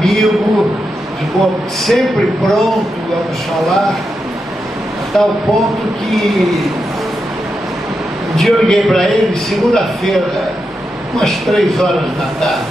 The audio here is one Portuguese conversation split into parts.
amigo, ficou sempre pronto a nos falar, a tal ponto que um dia eu liguei para ele, segunda-feira, umas três horas da tarde.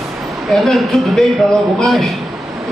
Hernani, tudo bem para logo mais?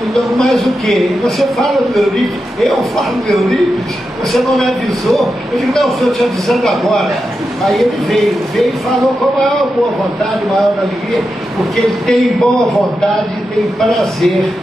Então, mais o quê? Você fala do Eurípides, eu falo do Eurípides, você não me avisou. Eu digo, não, estou te avisando agora. Aí ele veio, veio e falou com a maior boa vontade, maior alegria, porque ele tem boa vontade e tem prazer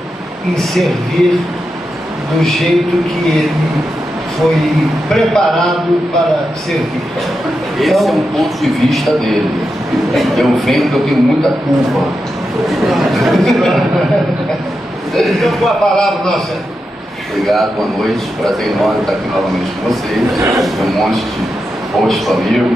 em servir do jeito que ele foi preparado para servir. Esse então, é um ponto de vista dele. Eu venho que eu tenho muita culpa. Então, com a palavra, nossa. Obrigado, boa noite. Prazer enorme estar aqui novamente com vocês. Tem um monte de rosto amigo,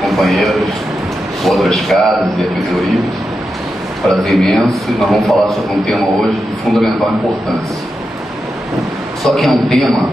companheiros, outras casas e Euripides. Prazer imenso. E nós vamos falar sobre um tema hoje de fundamental importância. Só que é um tema,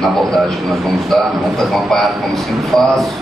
na abordagem que nós vamos dar, nós vamos fazer uma parada como sempre faço,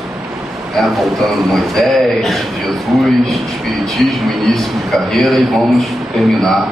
né, voltando Moisés, Jesus, Espiritismo, início de carreira, e vamos terminar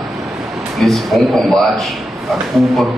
nesse bom combate a culpa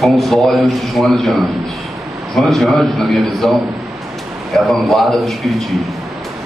com os olhos de Joana de Anjos. Joana de Anjos, na minha visão, é a vanguarda do Espiritismo.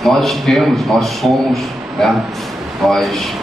Nós temos, nós somos, né, nós,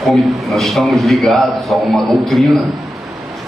nós estamos ligados a uma doutrina,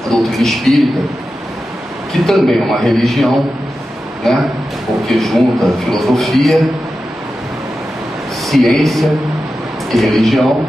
a doutrina espírita, que também é uma religião, né, porque junta filosofia, ciência e religião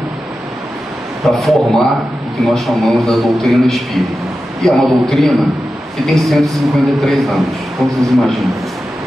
para formar que nós chamamos da doutrina espírita. E é uma doutrina que tem 153 anos. Como vocês imaginam?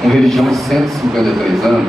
Uma religião de 153 anos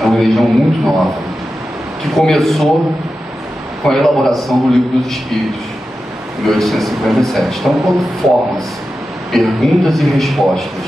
é uma religião muito nova, que começou com a elaboração do Livro dos Espíritos, em 1857. Então, quando forma-se perguntas e respostas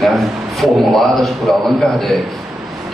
né, formuladas por Allan Kardec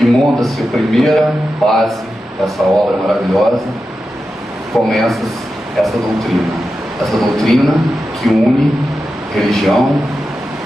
e monta-se a primeira base dessa obra maravilhosa, começa-se essa doutrina. Essa doutrina que une religião,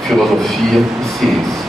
filosofia e ciência.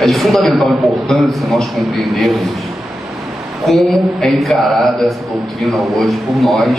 É de fundamental importância nós compreendermos como é encarada essa doutrina hoje por nós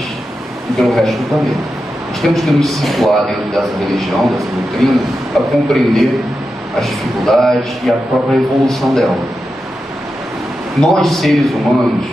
e pelo resto do planeta. Nós temos que nos situar dentro dessa religião, dessa doutrina, para compreender as dificuldades e a própria evolução dela. Nós, seres humanos,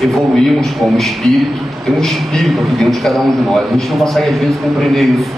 evoluímos como espírito, tem um espírito aqui dentro de cada um de nós. A gente não consegue às vezes compreender isso.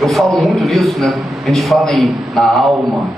Eu falo muito nisso, né? A gente fala em, na alma,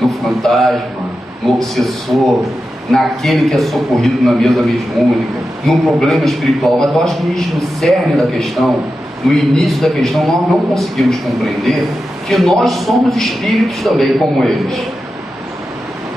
no fantasma, no obsessor, naquele que é socorrido na mesa mediúnica, no problema espiritual, mas eu acho que no cerne da questão, no início da questão, nós não conseguimos compreender que nós somos espíritos também, como eles.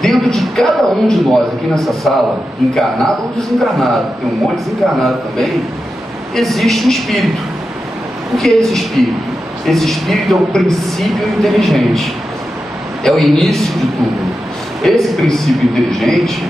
Dentro de cada um de nós aqui nessa sala, encarnado ou desencarnado, tem um monte de desencarnado também, existe um espírito. O que é esse espírito? Esse espírito é o princípio inteligente. É o início de tudo. Esse princípio inteligente,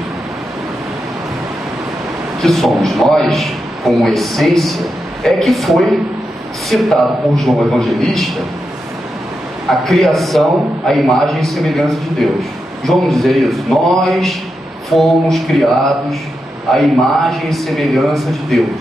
que somos nós, como essência, é que foi citado por João Evangelista a criação, a imagem e semelhança de Deus. Vamos dizer isso. Nós fomos criados à imagem e semelhança de Deus,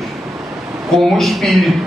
como espírito,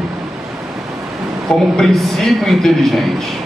como princípio inteligente,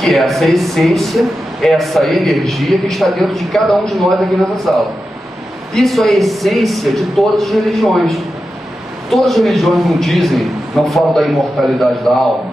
que é essa essência, essa energia que está dentro de cada um de nós aqui nessa sala. Isso é a essência de todas as religiões. Todas as religiões não dizem, não falam da imortalidade da alma,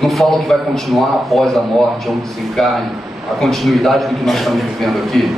não falam que vai continuar após a morte, é um desencarne, a continuidade do que nós estamos vivendo aqui?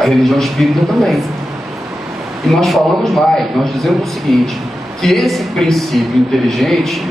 A religião espírita também. E nós falamos mais, nós dizemos o seguinte, que esse princípio inteligente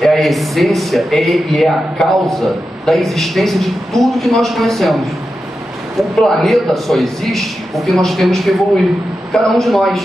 é a essência é, e é a causa da existência de tudo que nós conhecemos. O planeta só existe porque nós temos que evoluir, cada um de nós.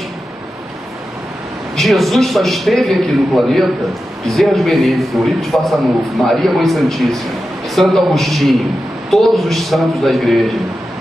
Jesus só esteve aqui no planeta, Bezerra de Menezes, Eurípides Barçanufo, Maria Mãe Santíssima, Santo Agostinho, todos os santos da igreja,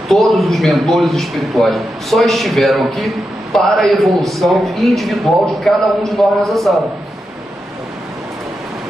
todos os mentores espirituais, só estiveram aqui para a evolução individual de cada um de nós nessa sala.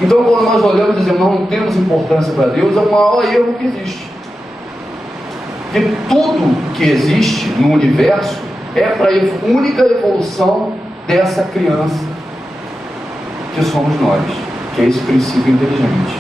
Então, quando nós olhamos e dizemos nós não temos importância para Deus, é o maior erro que existe. Porque tudo que existe no universo é para a única evolução dessa criança que somos nós, que é esse princípio inteligente.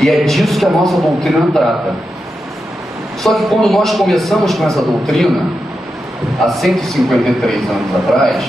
E é disso que a nossa doutrina trata. Só que quando nós começamos com essa doutrina, há 153 anos atrás,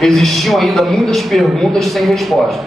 existiam ainda muitas perguntas sem respostas.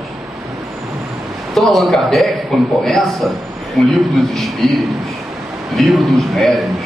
Então Allan Kardec, quando começa, o livro dos Espíritos, livro dos Médios,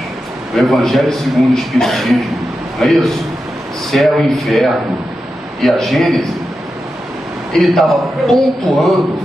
o Evangelho segundo o Espiritismo, não é isso? Céu e inferno e a Gênese, ele estava pontuando,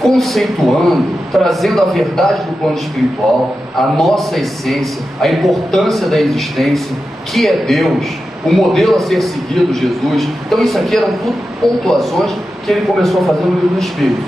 conceituando, trazendo a verdade do plano espiritual, a nossa essência, a importância da existência, que é Deus, o modelo a ser seguido, Jesus. Então, isso aqui eram tudo pontuações que ele começou a fazer no livro dos Espíritos.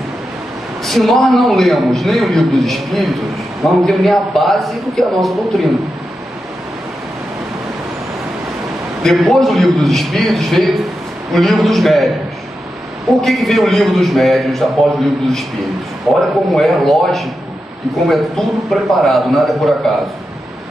Se nós não lemos nem o livro dos Espíritos, nós não temos nem a base do que é a nossa doutrina. Depois do livro dos Espíritos veio o livro dos Médios. Por que, que veio o livro dos Médios após o livro dos Espíritos? Olha como é lógico e como é tudo preparado, nada é por acaso.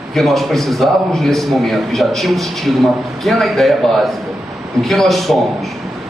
Porque nós precisávamos nesse momento, e já tínhamos tido uma pequena ideia básica do que nós somos,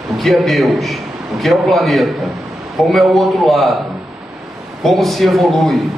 do que é Deus, do que é o planeta, como é o outro lado, como se evolui,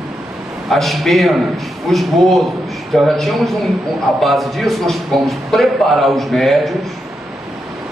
as penas, os gozos. Então já tínhamos um, a base disso, nós vamos preparar os médios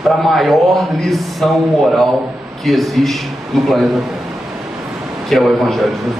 para a maior lição moral que existe no planeta Terra, que é o Evangelho de Jesus,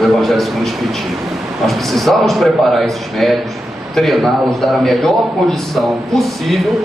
o Evangelho segundo o Espiritismo. Nós precisamos preparar esses médios, treiná-los, dar a melhor condição possível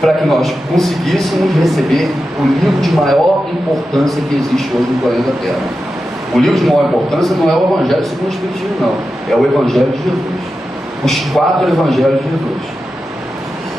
para que nós conseguíssemos receber o livro de maior importância que existe hoje no planeta Terra. O livro de maior importância não é o Evangelho segundo o Espiritismo, não. É o Evangelho de Jesus. Os quatro Evangelhos de Jesus.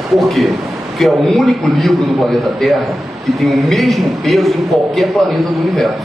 Por quê? Porque é o único livro no planeta Terra que tem o mesmo peso em qualquer planeta do universo.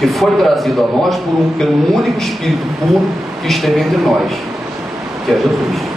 Que foi trazido a nós por um, pelo único Espírito puro que esteve entre nós, que é Jesus.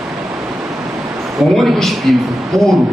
O único Espírito puro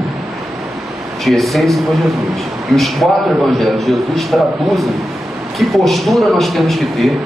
de essência foi Jesus. E os quatro evangelhos de Jesus traduzem que postura nós temos que ter,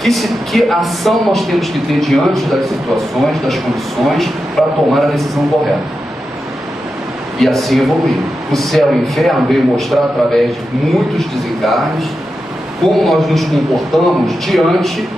que, se, que ação nós temos que ter diante das situações, das condições, para tomar a decisão correta. E assim evoluir. O céu e o inferno veio mostrar através de muitos desencarnes como nós nos comportamos diante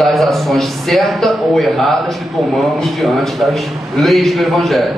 das ações certas ou erradas que tomamos diante das leis do Evangelho.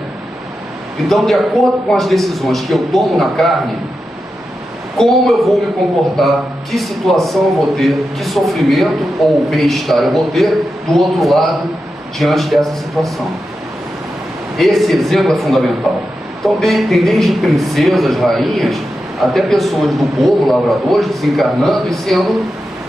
Então, de acordo com as decisões que eu tomo na carne, como eu vou me comportar, que situação eu vou ter, que sofrimento ou bem-estar eu vou ter do outro lado diante dessa situação. Esse exemplo é fundamental. Então, tem desde princesas, rainhas, até pessoas do povo, lavradores, desencarnando e sendo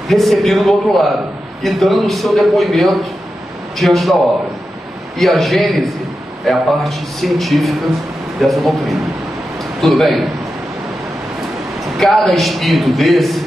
recebidos do outro lado e dando o seu depoimento diante da obra. E a Gênese é a parte científica dessa doutrina. Tudo bem? Cada espírito desse,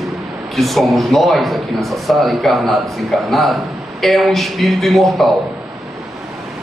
que somos nós aqui nessa sala, encarnado desencarnado, é um espírito imortal.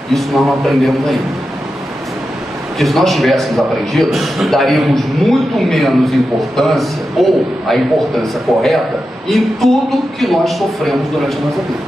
Isso nós não aprendemos ainda. Porque se nós tivéssemos aprendido, daríamos muito menos importância, ou a importância correta, em tudo que nós sofremos durante a nossa vida.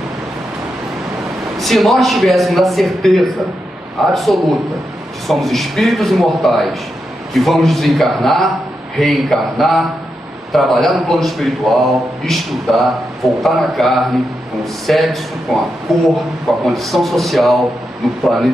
Se nós tivéssemos a certeza absoluta que somos espíritos imortais, que vamos desencarnar, reencarnar, trabalhar no plano espiritual, estudar, voltar na carne, com o sexo, com a cor, com a condição social, no,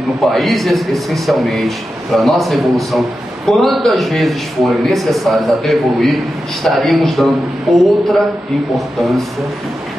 no país essencialmente, para a nossa evolução, quantas vezes forem necessárias até evoluir, estaríamos dando outra importância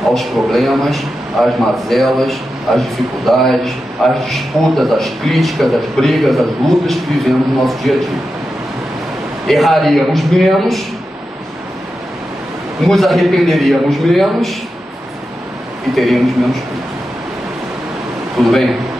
aos problemas, às mazelas, às dificuldades, às disputas, às críticas, às brigas, às lutas que vivemos no nosso dia a dia. Erraríamos menos, nos arrependeríamos menos e teríamos menos culpa. Tudo bem?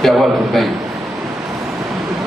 Até agora bem?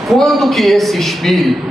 Quando que esse espírito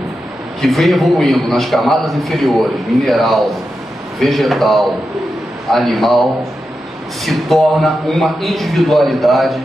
que vem evoluindo nas camadas inferiores, mineral, vegetal, animal, se torna uma individualidade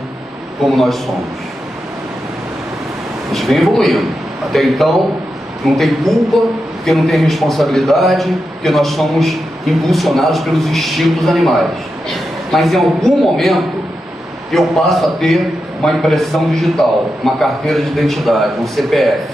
como nós somos? A vem evoluindo. Até então, não tem culpa, porque não tem responsabilidade, porque nós somos impulsionados pelos instintos animais. Mas em algum momento eu passo a ter uma impressão digital, uma carteira de identidade, um CPF,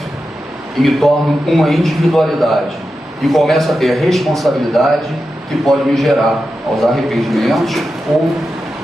e me torno uma individualidade e começo a ter responsabilidade que pode me gerar aos arrependimentos ou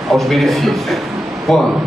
aos benefícios. Quando?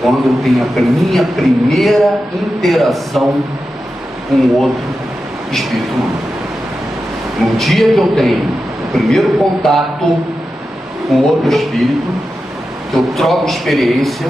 Quando eu tenho a minha primeira interação com outro espírito humano. No dia que eu tenho o primeiro contato com outro espírito, eu troco experiência,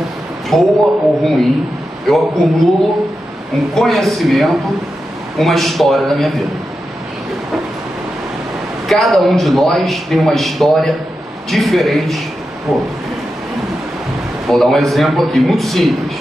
boa ou ruim, eu acumulo um conhecimento, uma história da minha vida. Cada um de nós tem uma história diferente do outro. Vou dar um exemplo aqui, muito simples.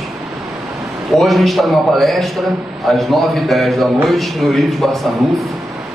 Hoje a gente está numa palestra, às 9h10 da noite, no Rio de Barçanufo,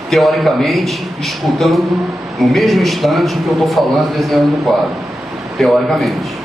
teoricamente, escutando no mesmo instante o que eu estou falando, desenhando no quadro. Teoricamente.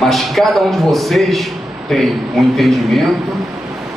Mas cada um de vocês tem um entendimento,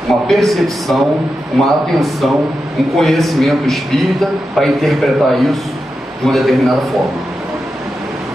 uma percepção, uma atenção, um conhecimento espírita para interpretar isso de uma determinada forma.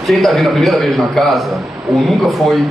Quem está vindo a primeira vez na casa, ou nunca foi,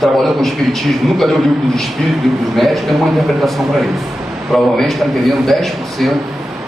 trabalhou com espiritismo, nunca leu o livro dos espíritos, livro dos médicos, tem uma interpretação para isso. Provavelmente está entendendo 10%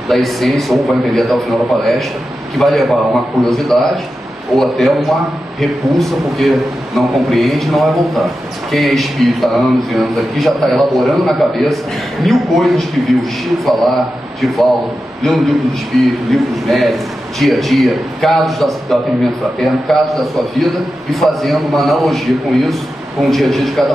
da essência, ou vai entender até o final da palestra, que vai levar a uma curiosidade ou até uma repulsa, porque não compreende e não vai voltar. Quem é espírita há anos e anos aqui já está elaborando na cabeça mil coisas que viu Chico falar, Divaldo, lendo livro dos espíritos, livros médicos, dia a dia, casos do atendimento fraterno, casos da sua vida e fazendo uma analogia com isso, com o dia a dia de cada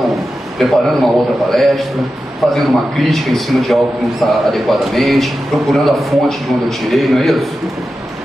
um. Preparando uma outra palestra, fazendo uma crítica em cima de algo que não está adequadamente, procurando a fonte de onde eu tirei, não é isso?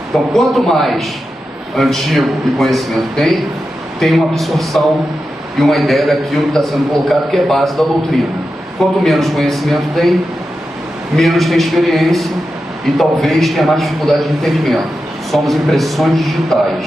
Então, quanto mais antigo e conhecimento tem, tem uma absorção e uma ideia daquilo que está sendo colocado, que é base da doutrina. Quanto menos conhecimento tem, menos tem experiência e talvez tenha mais dificuldade de entendimento. Somos impressões digitais.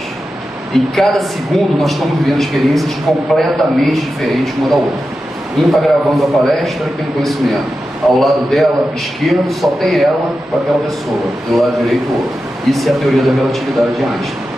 Em cada segundo nós estamos vivendo experiências completamente diferentes uma da outra. Um está gravando a palestra e tem conhecimento. Ao lado dela, esquerdo, só tem ela com aquela pessoa. Do lado direito, outro. Isso é a teoria da relatividade de Einstein.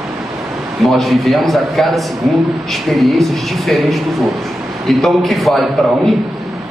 Nós vivemos a cada segundo experiências diferentes dos outros. Então, o que vale para um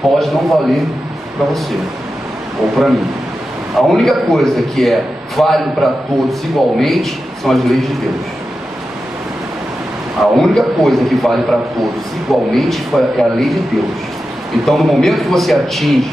pode não valer para você ou para mim. A única coisa que é válido para todos igualmente são as leis de Deus. A única coisa que vale para todos igualmente é a lei de Deus. Então, no momento que você atinge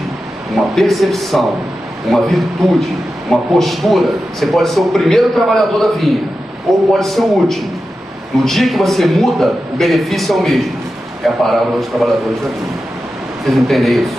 uma percepção, uma virtude, uma postura, você pode ser o primeiro trabalhador da vinha, ou pode ser o último. No dia que você muda, o benefício é o mesmo. É a parábola dos trabalhadores da vinha. Vocês entendem isso?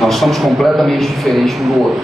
Nós somos completamente diferentes um do outro.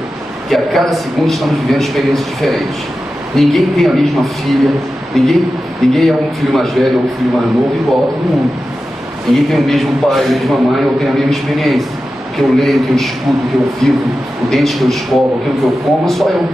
Que a cada segundo estamos vivendo experiências diferentes. Ninguém tem a mesma filha, ninguém, ninguém é um filho mais velho ou um filho mais novo igual a todo mundo. Ninguém tem o mesmo pai, a mesma mãe ou tem a mesma experiência. O que eu leio, o que eu escuto, o que eu vivo, o dente que eu escovo, aquilo que eu como, só eu.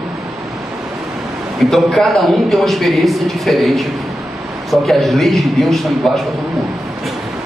Então cada um tem uma experiência diferente. Só que as leis de Deus são iguais para todo mundo.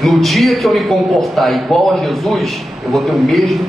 No dia que eu me comportar igual a Jesus, eu vou ter o mesmo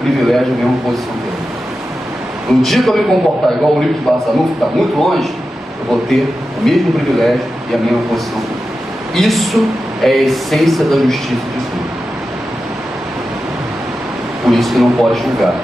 privilégio, a mesma posição dele. No dia que eu me comportar igual o livro de Barçanu, que está muito longe, eu vou ter o mesmo privilégio e a mesma posição. Isso é a essência da justiça de Deus. Por isso que não pode julgar.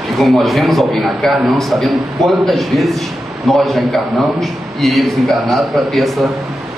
Porque quando nós vemos alguém na carne, não sabemos quantas vezes nós já encarnamos e eles encarnaram para ter essa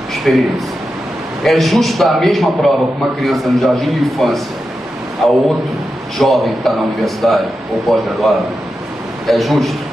experiência. É justo dar a mesma prova para uma criança no jardim de infância a outro jovem que está na universidade ou pós-graduado? É justo?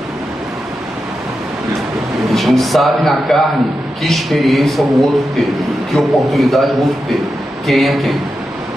A gente não sabe na carne que experiência o outro teve, que oportunidade o outro teve, quem é quem.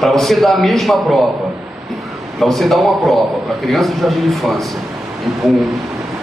Para você dar a mesma prova, para você dar uma prova para criança de jardim de infância e com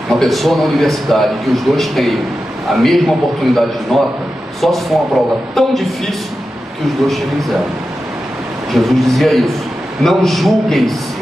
uma pessoa na universidade que os dois tenham a mesma oportunidade de nota, só se for uma prova tão difícil que os dois tirem zero. Jesus dizia isso. Não julguem-se,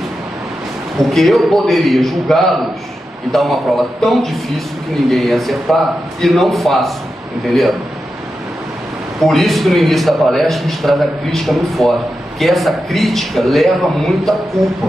porque eu poderia julgá-los e dar uma prova tão difícil que ninguém ia acertar e não faço, entendeu? Por isso que no início da palestra a gente traz a crítica muito forte, que essa crítica leva muita culpa.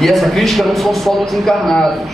E essa crítica não são só dos encarnados,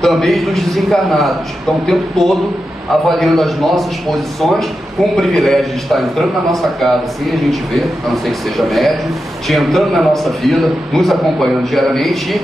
também dos desencarnados, estão o tempo todo avaliando as nossas posições, com o privilégio de estar entrando na nossa casa sem a gente ver, a não ser que seja médio, de entrando na nossa vida, nos acompanhando diariamente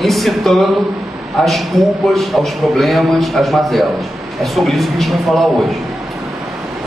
e incitando as culpas, aos problemas, às mazelas. É sobre isso que a gente vai falar hoje.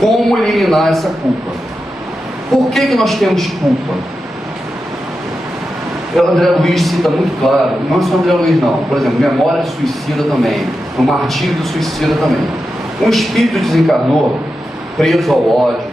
Como eliminar essa culpa? Por que, que nós temos culpa? O André Luiz cita muito claro, não é só André Luiz não, por exemplo, Memória Suicida também, o Martírio do Suicida também. Um espírito desencarnou, preso ao ódio,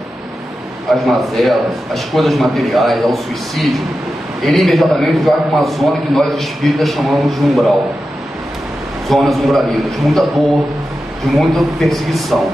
às mazelas, às coisas materiais, ao suicídio, ele imediatamente vai para uma zona que nós espíritas chamamos de umbral. Zonas umbralinas, de muita dor, de muita perseguição.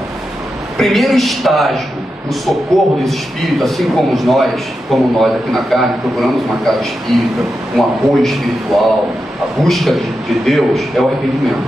Primeiro estágio no socorro desse espírito, assim como nós, como nós aqui na carne, procuramos uma casa espírita, um apoio espiritual, a busca de, de Deus, é o arrependimento.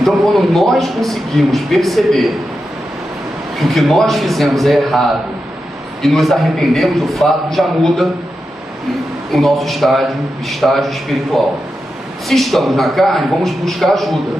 Então, quando nós conseguimos perceber que o que nós fizemos é errado e nos arrependemos do fato, já muda o nosso estágio, estágio espiritual. Se estamos na carne, vamos buscar ajuda,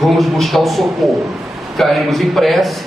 vamos buscar o socorro. Caímos em prece,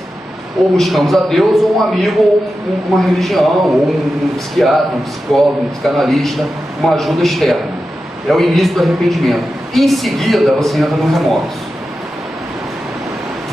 ou buscamos a Deus, ou um amigo, ou uma religião, ou um psiquiatra, um psicólogo, um psicanalista, uma ajuda externa. É o início do arrependimento. Em seguida, você entra no remorso.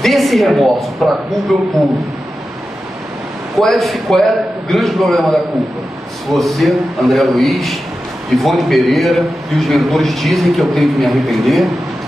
Desse remorso para a culpa eu pulo. Qual é, qual é o grande problema da culpa? Se você, André Luiz, Ivone Pereira e os mentores dizem que eu tenho que me arrepender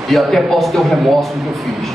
e até posso ter o remorso do que eu fiz.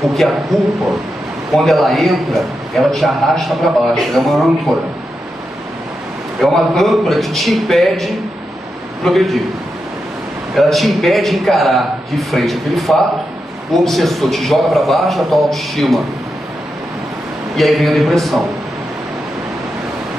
Porque a culpa, quando ela entra, ela te arrasta para baixo, é uma âncora. É uma âncora que te impede de progredir ela te impede de encarar de frente aquele fato, o obsessor te joga para baixo, a tua autoestima, e aí vem a depressão.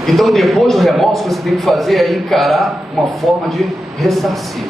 Então, depois do remorso, o que você tem que fazer é encarar uma forma de ressarcir,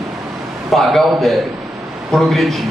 pagar o débito, progredir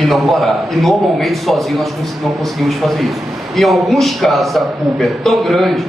e não parar. E normalmente sozinho nós não conseguimos fazer isso. Em alguns casos a culpa é tão grande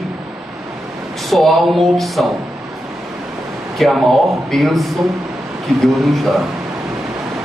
que só há uma opção, que é a maior bênção que Deus nos dá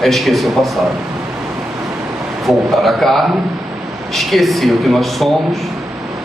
é esquecer o passado. Voltar à carne, esquecer o que nós somos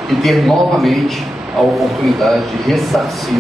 e ter novamente a oportunidade de ressarcir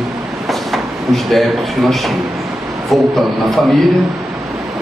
os débitos que nós tínhamos. Voltando na família,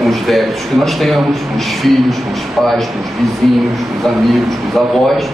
com os débitos que nós temos, com os filhos, com os pais, com os vizinhos, com os amigos, com os avós,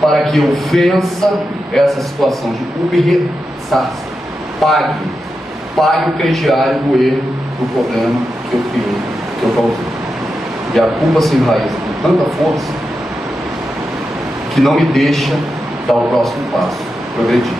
para que eu vença essa situação de culpa e ressarça. Pague, pague o crediário do erro do problema que eu criei, que eu causei. E a culpa se enraiza com tanta força que não me deixa dar o próximo passo, progredir.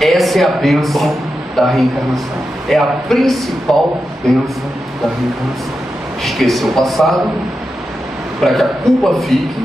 Essa é a bênção da reencarnação. É a principal bênção da. Esquecer o passado para que a culpa fique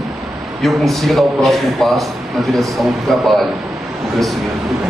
e eu consiga dar o próximo passo na direção do trabalho, do crescimento do bem.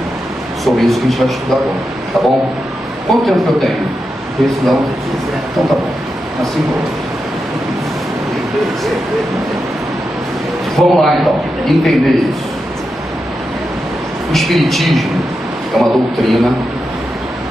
Sobre isso que a gente vai estudar agora, tá bom? Quanto tempo que eu tenho? Esse não? Então tá bom. Assim vou. Vamos lá então, entender isso. O Espiritismo é uma doutrina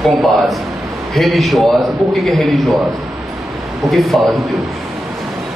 com base religiosa. Por que, que é religiosa? Porque fala de Deus.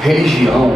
Religião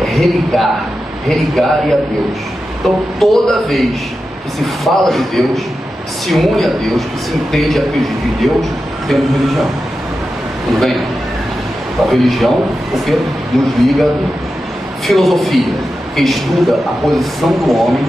é religar, religar e a Deus. Então toda vez que se fala de Deus, se une a Deus, que se entende e acredita em Deus, temos religião. Tudo bem? Então, religião, porque nos liga a Deus. Filosofia, que estuda a posição do homem,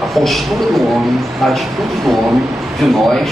a postura do homem, a atitude do homem, de nós,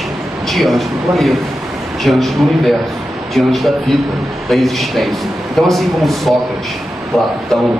diante do planeta, diante do universo, diante da vida, da existência. Então, assim como Sócrates, Platão,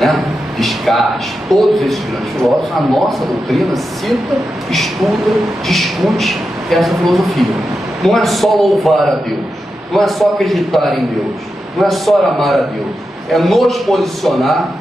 né, Descartes, todos esses grandes filósofos, a nossa doutrina cita, estuda, discute essa filosofia. Não é só louvar a Deus, não é só acreditar em Deus, não é só amar a Deus, é nos posicionar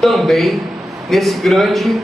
também nesse grande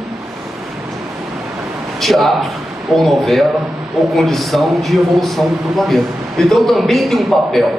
teatro, ou novela, ou condição de evolução do planeta. Então também tem um papel.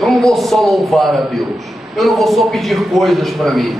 Eu não vou só louvar a Deus, eu não vou só pedir coisas para mim.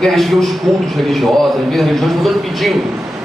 Né? A gente vê os cultos religiosos, as religiões, pessoas pedindo,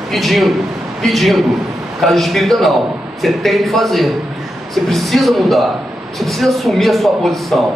pedindo, pedindo. Casa espírita não. Você tem que fazer. Você precisa mudar. Você precisa assumir a sua posição.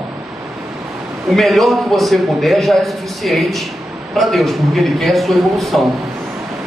O melhor que você puder já é suficiente para Deus, porque Ele quer a sua evolução.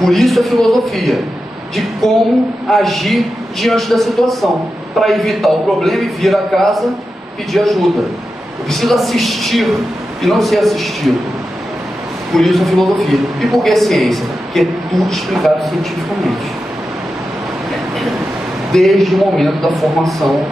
Por isso a filosofia de como agir diante da situação, para evitar o problema e vir a casa pedir ajuda. Eu preciso assistir e não ser assistido. Por isso a filosofia. E por que a ciência? Porque é tudo explicado cientificamente. Desde o momento da formação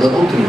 da doutrina.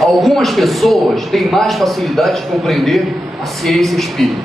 Algumas pessoas têm mais facilidade de compreender a ciência espírita.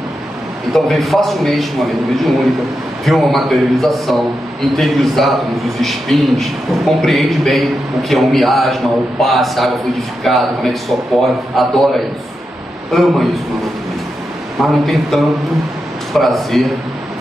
Então vem facilmente uma mente mediúnica, vê uma materialização, entende os átomos, os spins, compreende bem o que é um miasma, o passe, água fluidificada, como é que isso ocorre, adora isso, ama isso na doutrina, mas não tem tanto prazer,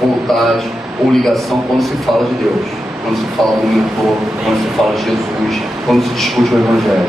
vontade ou ligação quando se fala de Deus, quando se fala do mentor, quando se fala de Jesus, quando se discute o Evangelho.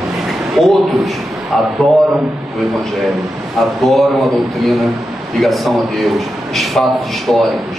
Outros adoram o Evangelho, adoram a doutrina, ligação a Deus, os fatos históricos,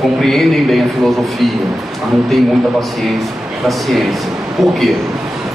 compreendem bem a filosofia, mas não têm muita paciência para a ciência. Por quê?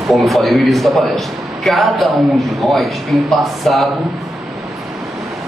Como eu falei no início da palestra, cada um de nós tem um passado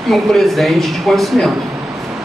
e um presente de conhecimento.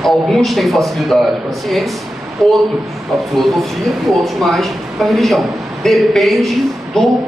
Alguns têm facilidade para a ciência, outros para a filosofia e outros mais para a religião. Depende do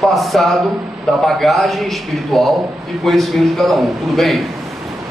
passado, da bagagem espiritual e conhecimento de cada um. Tudo bem?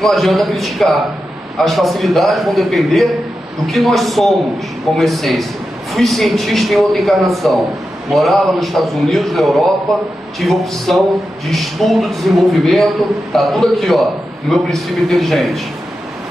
Não adianta criticar. As facilidades vão depender do que nós somos como essência. Fui cientista em outra encarnação, morava nos Estados Unidos, na Europa, tive opção de estudo, desenvolvimento, tá tudo aqui, ó, no meu princípio inteligente,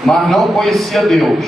mas não conhecia Deus.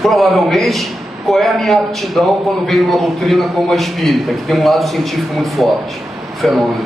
Provavelmente, qual é a minha aptidão quando vem uma doutrina como a espírita, que tem um lado científico muito forte? Fenômeno,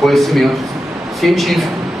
conhecimento científico.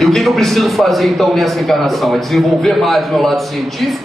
E o que, eu preciso fazer então nessa encarnação? É desenvolver mais o meu lado científico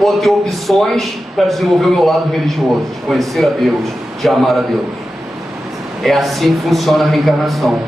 ou ter opções para desenvolver o meu lado religioso, de conhecer a Deus, de amar a Deus? É assim que funciona a reencarnação.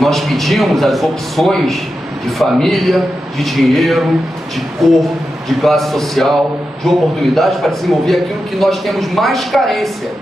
Nós pedimos as opções de família, de dinheiro, de cor, de classe social, de oportunidade para desenvolver aquilo que nós temos mais carência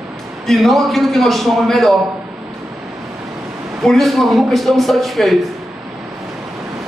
e não aquilo que nós somos melhor. Por isso nós nunca estamos satisfeitos.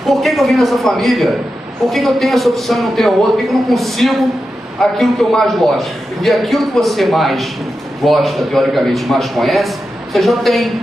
Por que, que eu vim nessa família? Por que, que eu tenho essa opção e não tenho outra? Por que, que eu não consigo aquilo que eu mais gosto? E aquilo que você mais gosta, teoricamente, mais conhece, você já tem.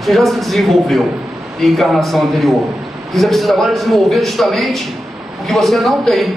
Você já se desenvolveu em encarnação anterior. Você precisa agora desenvolver justamente o que você não tem.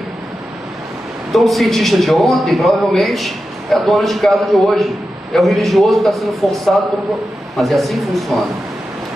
Então o cientista de ontem provavelmente é a dona de casa de hoje. É o religioso que está sendo forçado pelo. Mas é assim que funciona.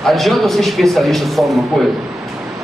Adianta eu ser especialista só numa coisa?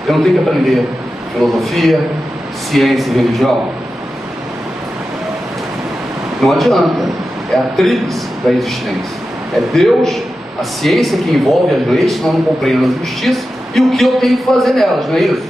Eu não tenho que aprender filosofia, ciência e religião? Não adianta. É a tríplice da existência. É Deus, a ciência que envolve as leis, senão não compreendo a justiça, e o que eu tenho que fazer nelas, não é isso?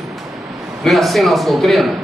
Não é assim a nossa doutrina?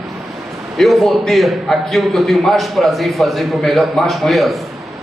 Eu vou ter aquilo que eu tenho mais prazer em fazer, que eu melhor, mais conheço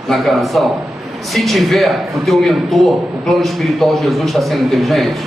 na encarnação? Se tiver o teu mentor, o plano espiritual Jesus está sendo inteligente?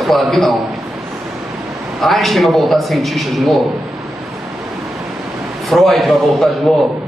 É claro que não. Einstein vai voltar cientista de novo? Freud vai voltar de novo?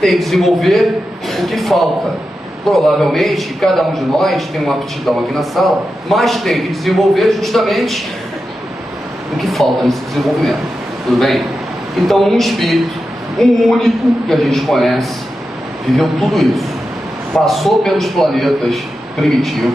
Tem que desenvolver o que falta. Provavelmente, cada um de nós tem uma aptidão aqui na sala, mas tem que desenvolver justamente o que falta nesse desenvolvimento. Tudo bem? Então, um espírito, um único que a gente conhece, viveu tudo isso. Passou pelos planetas primitivos.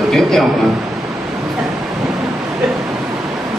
Eu tenho tempo, né?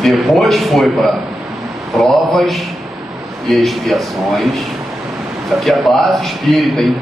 Depois foi para provas e expiações. Isso aqui é a base espírita, hein?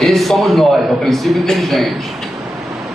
Esse somos nós, é o princípio inteligente.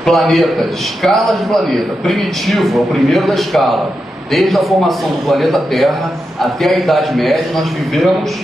Planetas, escalas de planeta. Primitivo é o primeiro da escala. Desde a formação do planeta Terra até a Idade Média, nós vivemos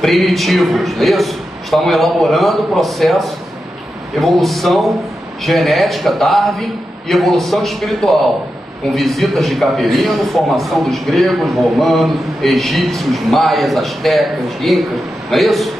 primitivos, não é isso? Estamos elaborando o processo, evolução genética, Darwin, e evolução espiritual com visitas de Capelino, formação dos gregos, romanos, egípcios, maias, astecas, incas, não é isso?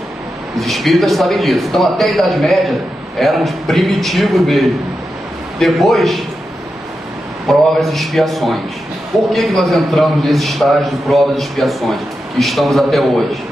Os espíritas sabem disso. Então, até a Idade Média, éramos primitivos mesmo. Depois, provas e expiações. Por que, nós entramos nesse estágio de provas e expiações? Que estamos até hoje.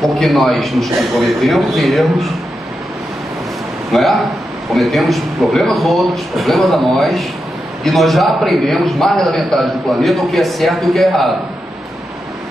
Porque nós nos comprometemos em erros, não é? Cometemos problemas outros, problemas a nós, e nós já aprendemos mais da metade do planeta o que é certo e o que é errado.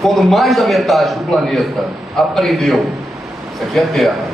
Quando mais da metade do planeta aprendeu, isso aqui é a Terra,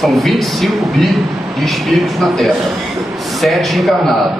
são 25 bi de espíritos na Terra, 7 encarnados,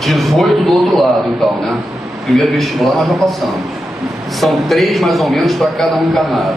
18 do outro lado, então, né? Primeiro vestibular nós já passamos. São três mais ou menos para cada um encarnado.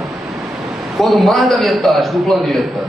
Quando mais da metade do planeta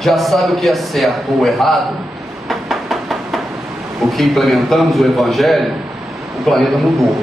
já sabe o que é certo ou errado, o que implementamos o Evangelho, o planeta mudou.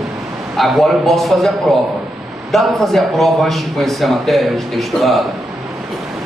Agora eu posso fazer a prova. Dá para fazer a prova antes de conhecer a matéria, antes de ter estudado?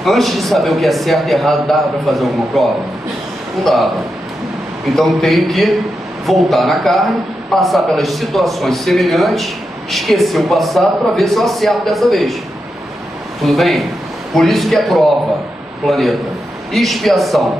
Antes de saber o que é certo e errado, dava para fazer alguma prova? Não dava. Então tenho que voltar na carne, passar pelas situações semelhantes, esquecer o passado para ver se eu acerto dessa vez. Tudo bem? Por isso que é prova, planeta. Expiação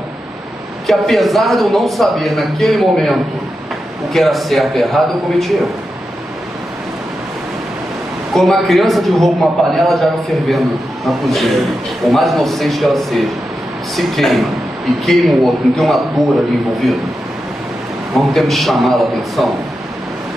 que apesar de eu não saber naquele momento o que era certo e errado, eu cometi erro. Quando uma criança derruba uma panela de água fervendo na cozinha, por mais inocente que ela seja, se queima e queima o outro, não tem uma dor ali envolvida, não temos que chamá-la a atenção.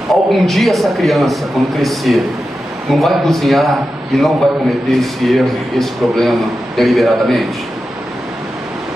Algum dia essa criança, quando crescer, não vai cozinhar e não vai cometer esse erro, esse problema deliberadamente?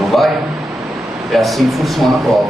Não vai? É assim que funciona a prova.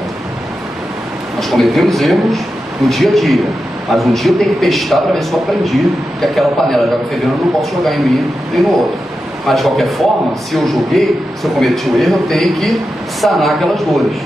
Nós cometemos erros no dia a dia, mas um dia eu tenho que testar para ver se eu aprendi que aquela panela de água fervendo eu não posso jogar em mim nem no outro. Mas de qualquer forma, se eu joguei, se eu cometi um erro, eu tenho que sanar aquelas dores,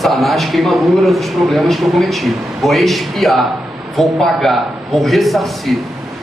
sanar as queimaduras, os problemas que eu cometi. Vou expiar, vou pagar, vou ressarcir.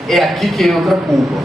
É aqui que entra a culpa.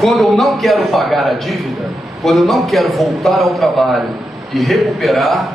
Quando eu não quero pagar a dívida, quando eu não quero voltar ao trabalho, e recuperar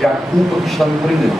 é a culpa que está me prendendo.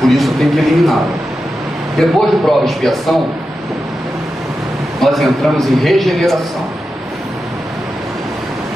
Por isso eu tenho que eliminá-la. Depois de prova e expiação, nós entramos em regeneração.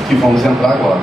Que vamos entrar agora.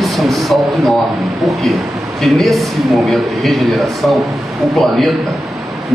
Isso é um salto enorme. Por quê? Porque nesse momento de regeneração, o planeta,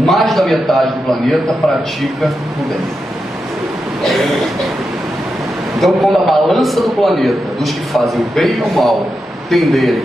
mais da metade do planeta, pratica o bem. Então, quando a balança do planeta, dos que fazem o bem e o mal, tenderem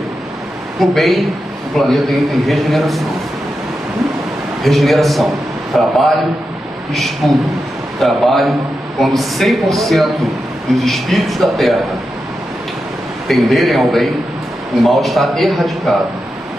o bem, o planeta entra em regeneração. Regeneração. Trabalho, estudo. Trabalho, quando 100% dos espíritos da Terra tenderem ao bem, o mal está erradicado.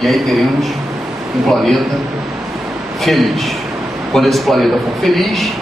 E aí teremos um planeta feliz. Quando esse planeta for feliz,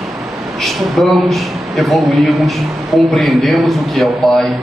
estudamos, evoluímos, compreendemos o que é o Pai,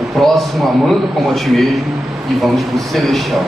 o próximo amando como a ti mesmo e vamos para o celestial.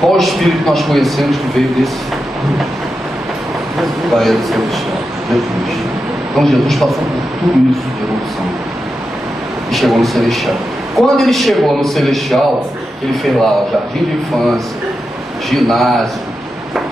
Qual espírito nós conhecemos que veio desse planeta celestial? Jesus. Então Jesus passou por tudo isso de evolução e chegou no celestial. Quando ele chegou no celestial, ele fez lá o jardim de infância, ginásio,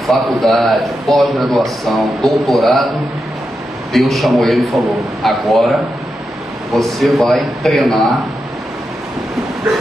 faculdade, pós-graduação, doutorado, Deus chamou ele e falou: agora você vai treinar,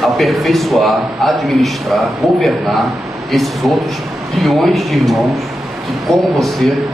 aperfeiçoar, administrar, governar esses outros bilhões de irmãos que, como você,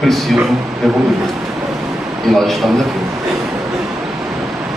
precisam evoluir. E nós estamos aqui.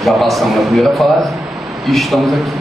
Já passamos na primeira fase e estamos aqui.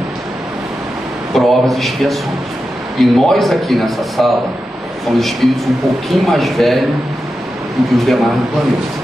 Provas e expiações. E nós aqui nessa sala são espíritos um pouquinho mais velhos do que os demais do planeta.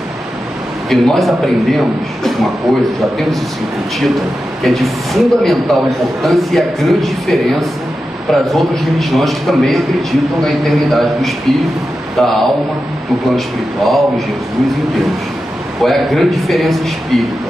Porque nós aprendemos uma coisa, já temos isso incutido, que é de fundamental importância e a grande diferença para as outras religiões que também acreditam na eternidade do espírito, da alma, no plano espiritual, em Jesus e em Deus. Qual é a grande diferença espírita?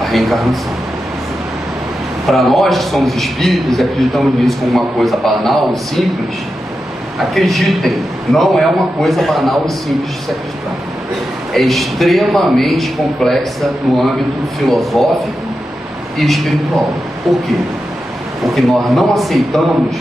A reencarnação. Para nós que somos espíritos e acreditamos nisso como uma coisa banal simples, Acreditem, não é uma coisa banal e simples de se acreditar. É extremamente complexa no âmbito filosófico e espiritual. Por quê? Porque nós não aceitamos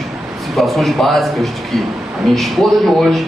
situações básicas de que a minha esposa de hoje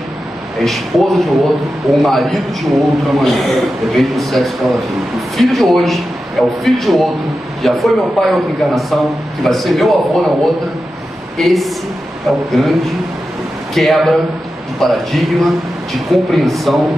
é esposa de outro ou o marido de outro amanhã, depende do sexo que ela vive. O filho de hoje é o filho de outro, já foi meu pai em outra encarnação, que vai ser meu avô na outra. Esse é o grande quebra de paradigma, de compreensão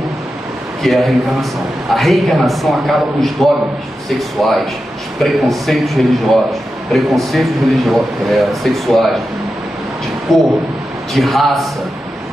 que é a reencarnação. A reencarnação acaba com os dogmas sexuais, os preconceitos religiosos, preconceitos religiosos, é, sexuais, de cor, de raça.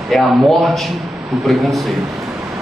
É a morte do preconceito.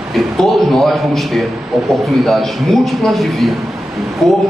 Porque todos nós vamos ter oportunidades múltiplas de vir em cor,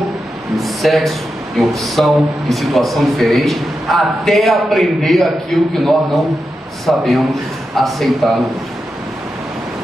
em sexo, em opção, em situação diferente, até aprender aquilo que nós não sabemos aceitar no outro.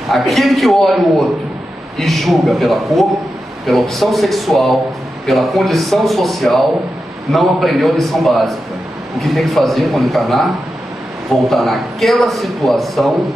Aquele que olha o outro e julga pela cor, pela opção sexual, pela condição social, não aprendeu a lição básica. O que tem que fazer quando encarnar? Voltar naquela situação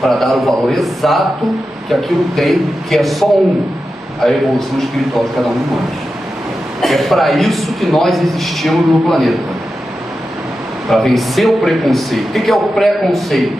para dar o valor exato que aquilo tem, que é só um, a evolução espiritual de cada um de nós. É para isso que nós existimos no planeta. Para vencer o preconceito. O que é o preconceito?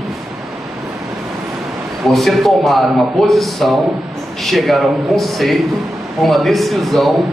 Você tomar uma posição, chegar a um conceito, uma decisão,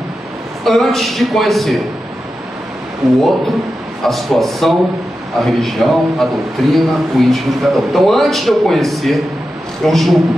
antes de conhecer o outro, a situação, a religião, a doutrina, o íntimo de cada um. Então, antes de eu conhecer, eu julgo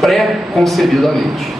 preconcebidamente.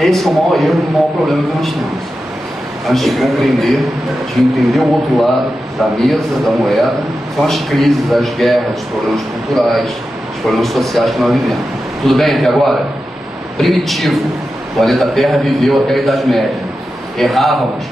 Esse é o maior erro, o maior problema que nós temos. Antes de compreender, de entender o outro lado da mesa, da moeda, são as crises, as guerras, os problemas culturais, os problemas sociais que nós vivemos. Tudo bem até agora? Primitivo. O planeta Terra viveu até a Idade Média. Errávamos.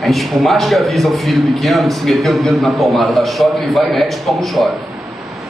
A gente, por mais que avisa o filho pequeno que se meteu o dedo na tomada da choque, ele vai e mete e toma um choque.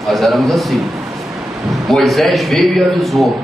Nós éramos assim. Moisés veio e avisou,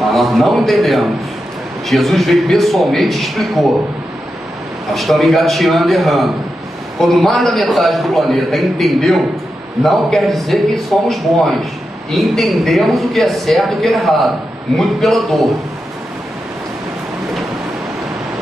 mas nós não entendemos. Jesus veio pessoalmente e explicou. Nós estamos engateando e errando. Quando mais da metade do planeta entendeu, não quer dizer que somos bons. E entendemos o que é certo e o que é errado. Muito pela dor.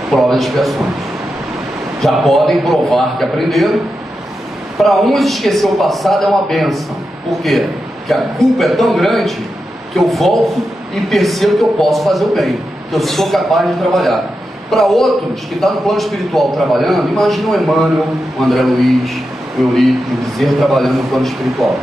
Prova de expiações. Já podem provar que aprenderam. Para uns esquecer o passado é uma benção. Por quê? Porque a culpa é tão grande que eu volto e percebo que eu posso fazer o bem, que eu sou capaz de trabalhar. Para outros que estão tá no plano espiritual trabalhando, imagina o Emmanuel, o André Luiz, o Eurípides, o Bezerra trabalhando no plano espiritual.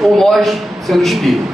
Ou nós sendo espírito.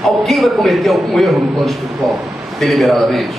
Alguém vai cometer algum erro no plano espiritual, deliberadamente?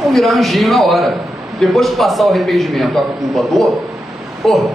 Vão virar anjinho na hora. Depois de passar o arrependimento, a culpa, a dor, pô,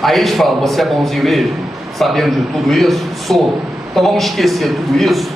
aí eles falam, você é bonzinho mesmo? Sabendo de tudo isso? Sou. Então vamos esquecer tudo isso,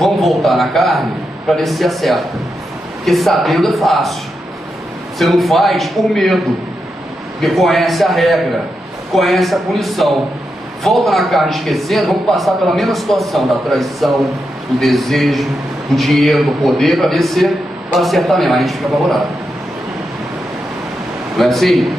vamos voltar na carne para ver se acerta. Porque sabendo é fácil. Você não faz por medo, porque conhece a regra, conhece a punição. Volta na carne esquecendo, vamos passar pela mesma situação da traição, do desejo, do dinheiro, do poder, para ver se vai acertar mesmo. A gente fica apavorado. Não é assim?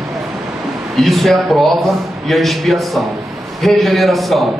Isso é a prova e a expiação. Regeneração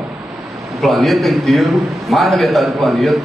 planeta inteiro, mais da metade do planeta,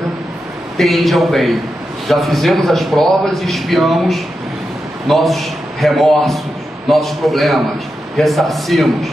tende ao bem. Já fizemos as provas e espiamos nossos remorsos, nossos problemas, ressarcimos.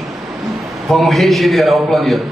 Vamos regenerar o planeta.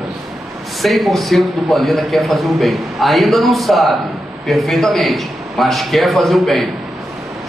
100% do planeta quer fazer o bem. Ainda não sabe perfeitamente, mas quer fazer o bem.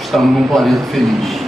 Estamos num planeta feliz.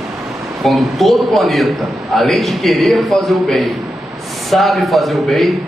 Quando todo planeta, além de querer fazer o bem, sabe fazer o bem,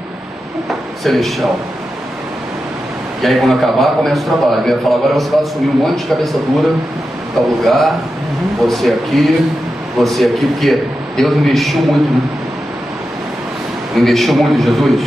celestial. E aí quando acabar, começa o trabalho. Ele falar, agora você vai assumir um monte de cabeça dura tal lugar, uhum. você aqui, você aqui, porque Deus investiu muito, né? Investiu muito em Jesus.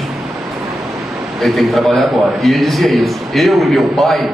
Ele tem que trabalhar agora. E ele dizia isso. Eu e meu pai,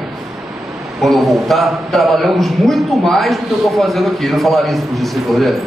quando eu voltar, trabalhamos muito mais do que eu estou fazendo aqui. Não falaria isso para os discípulos dele?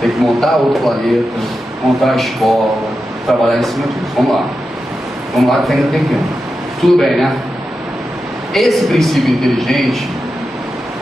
Tem que montar outro planeta, montar a escola, trabalhar em cima disso. Vamos lá. Vamos lá que ainda tem tempo. Tudo bem, né? Esse princípio inteligente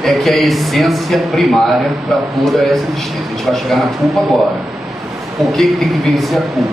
é que é a essência primária para toda essa existência. A gente vai chegar na culpa agora. Por que, que tem que vencer a culpa?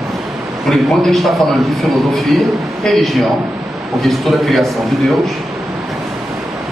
Por enquanto a gente está falando de filosofia, religião, porque isso toda é criação de Deus.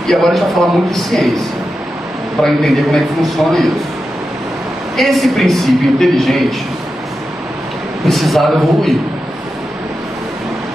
E agora a gente vai falar muito de ciência, para entender como é que funciona isso. Esse princípio inteligente precisava evoluir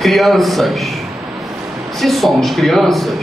crianças. Se somos crianças,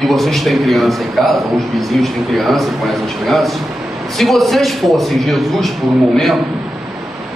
e vocês têm criança em casa, ou os vizinhos têm criança e conhecem as crianças, se vocês fossem Jesus por um momento,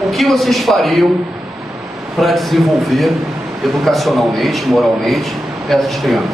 o que vocês fariam para desenvolver educacionalmente, moralmente, essas crianças.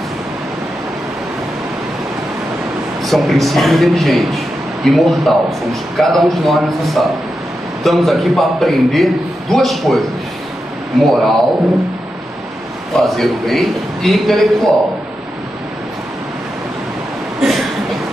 Isso é um princípio inteligente, imortal. Somos cada um de nós nessa sala. Estamos aqui para aprender duas coisas: moral, fazer o bem, e intelectual.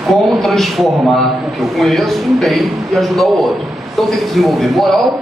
Como transformar o que eu conheço em bem e ajudar o outro. Então tem que desenvolver moral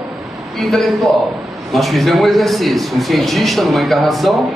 e intelectual. Nós fizemos um exercício. Um cientista, numa encarnação,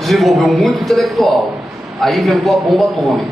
desenvolveu muito intelectual. Aí inventou a bomba atômica.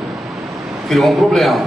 Criou um problema.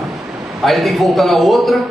Aí ele tem que voltar na outra,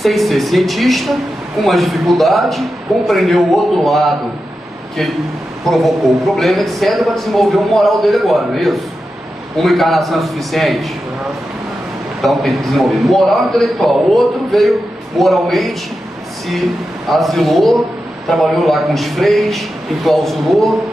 sem ser cientista, com mais dificuldade, compreendeu o outro lado que ele provocou o problema, etc., para desenvolver o moral dele agora, não é isso? Uma encarnação é suficiente? Então tem que desenvolver moral intelectual. O outro veio moralmente, se asilou, trabalhou lá com os freios, enclausurou,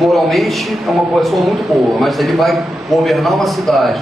moralmente é uma pessoa muito boa, mas ele vai governar uma cidade,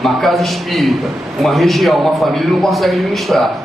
uma casa espírita, uma região, uma família, ele não consegue administrar.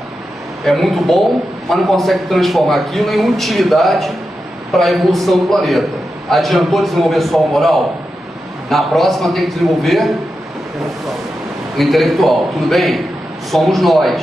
É muito bom, mas não consegue transformar aquilo em utilidade para a evolução do planeta. Adiantou desenvolver só o moral? Na próxima tem que desenvolver o intelectual. Tudo bem? Somos nós,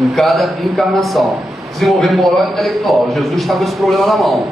em cada encarnação. Desenvolver moral e intelectual. Jesus está com esse problema na mão.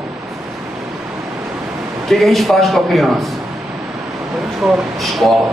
O que, que a gente faz com a criança? Escola. Escola.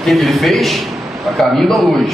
O que, que ele fez? A caminho da luz.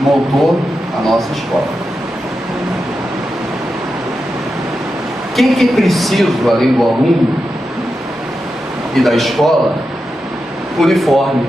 Montou a nossa escola. Quem que é preciso, além do aluno e da escola? Uniforme.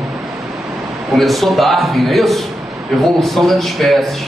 Começou Darwin, não é isso? Evolução das espécies.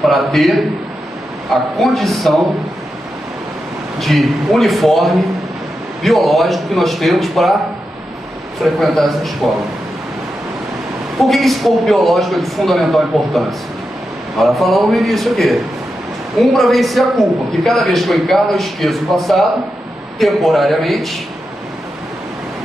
Para ter a condição de uniforme biológico que nós temos para frequentar essa escola. Por que esse corpo biológico é de fundamental importância? Nós falamos no início aqui. Um para vencer a culpa, que cada vez que eu encarno eu esqueço o passado, temporariamente,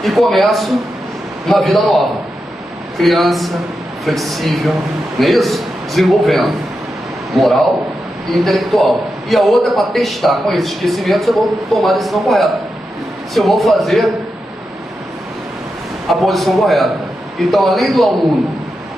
e começo uma vida nova. Criança, flexível, não é isso? Desenvolvendo moral e intelectual. E a outra é para testar com esse esquecimento se eu vou tomar a decisão correta. Se eu vou fazer a posição correta. Então, além do aluno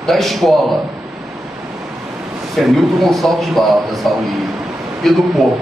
da escola, isso é Milton Gonçalves Barros, dessa aulinha, e do corpo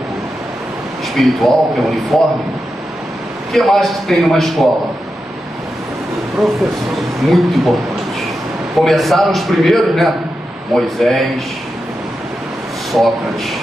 espiritual, que é o uniforme, o que mais que tem numa escola? Professor. Muito importante. Começaram os primeiros, né? Moisés, Sócrates,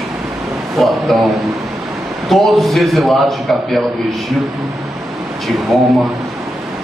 Platão, todos os exilados de capela do Egito, de Roma,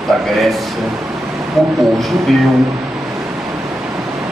da Grécia, o povo judeu,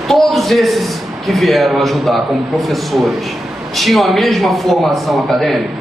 todos esses que vieram ajudar como professores tinham a mesma formação acadêmica?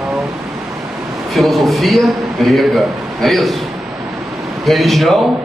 Não. Filosofia grega, não é isso? Religião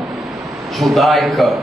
judaica.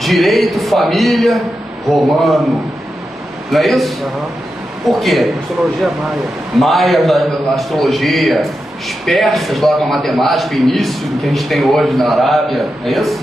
Direito, família, romano. Não é isso? Aham. Por quê? Astrologia maia. Maia da da astrologia, os persas lá com a matemática, início do que a gente tem hoje na Arábia, não é isso?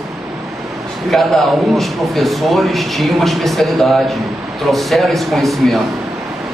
Cada um dos professores tinha uma especialidade, trouxeram esse conhecimento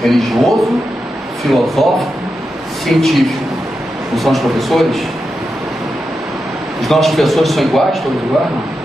religioso, filosófico, científico. Não são os professores? Os nossos professores são iguais, todos iguais? Não?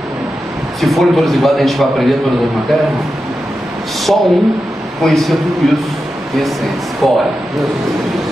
Se forem todos iguais, a gente vai aprender todas as matérias? Não? Só um conhecia tudo isso em essência. Qual é?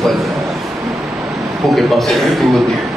Pois é. Porque passou por tudo.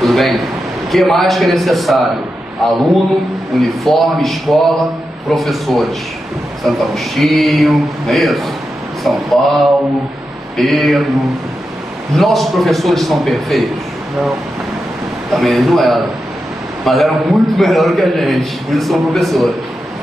Tudo bem? O que mais que é necessário? Aluno, uniforme, escola, professores. Santo Agostinho, não é isso? São Paulo, Pedro. Os nossos professores são perfeitos? Não. Também eles não eram. Mas eram muito melhores que a gente. Por isso são professores.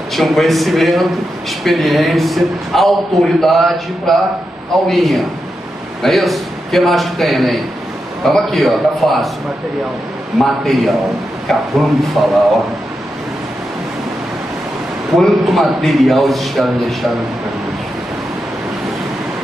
Tinham conhecimento, experiência, autoridade para aulinha. Não é isso? O que mais que tem, Enem? Estamos aqui, ó, tá fácil. Material. Material. Acabamos de falar, ó. Quanto material esses caras deixaram aqui para gente?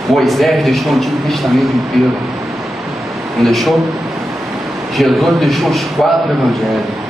Moisés deixou o Antigo Testamento inteiro. Não deixou? Jesus deixou os quatro evangelhos.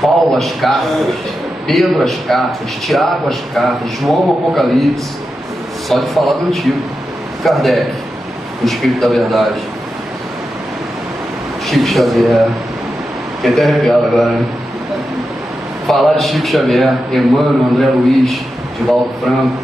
Paulo as cartas, Pedro as cartas, Tiago as cartas, João o Apocalipse. Só de falar do Antigo. Kardec. o Espírito da Verdade. Chico Xavier. Fiquei até arrepiado agora, né? Falar de Chico Xavier, Emmanuel, André Luiz, Divaldo Franco,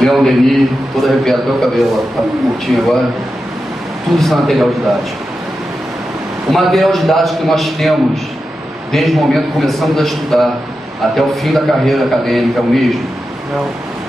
Leão Denis, todo arrepiado, meu cabelo está curtinho agora. Tudo isso é material didático. O material didático que nós temos, desde o momento que começamos a estudar, até o fim da carreira acadêmica, é o mesmo? Não.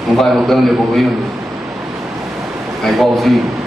Não vai mudando, evoluindo? É igualzinho.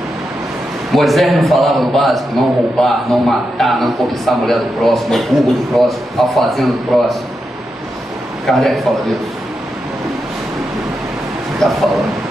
Moisés não falava no básico, não roubar, não matar, não cobiçar a mulher do próximo, o burro do próximo, a fazenda do próximo. Kardec fala disso. Está falando.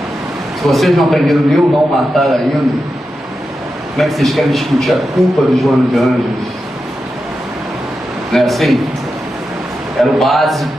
Se vocês não aprenderam nem o não matar ainda, como é que vocês querem discutir a culpa do João de Anjos? Não é assim? Era o básico,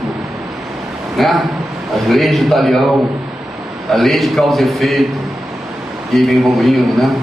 né? As leis de Italião, a lei de causa e efeito, e vem evoluindo, né?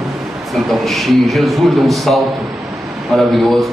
Santo Agostinho, Jesus deu um salto maravilhoso.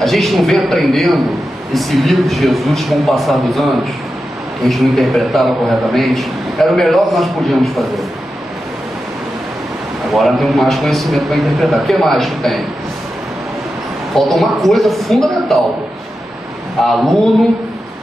A gente não vem aprendendo esse livro de Jesus com o passar dos anos, a gente não interpretava corretamente, era o melhor que nós podíamos fazer. Agora não temos mais conhecimento para interpretar. O que mais que tem? Falta uma coisa fundamental: aluno,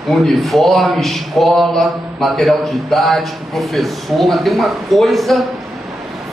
uniforme, escola, material didático, professor, mas tem uma coisa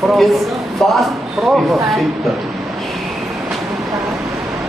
Prova. faz Prova. perfeita.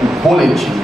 O boletim.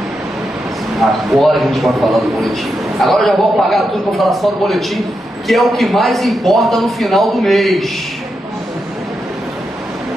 Agora a gente vai falar do boletim. Agora eu já vou apagar tudo para falar só do boletim, que é o que mais importa no final do mês.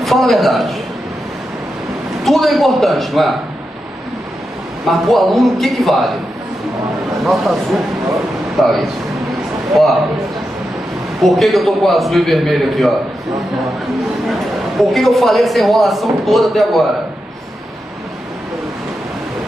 Fala a verdade. Tudo é importante, não é? Mas para o aluno, o que, que vale? Nota azul. Tá isso. Ó, por que, que eu tô com azul e vermelho aqui, ó? Por que, que eu falei essa enrolação toda até agora?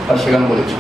Para chegar no boletim.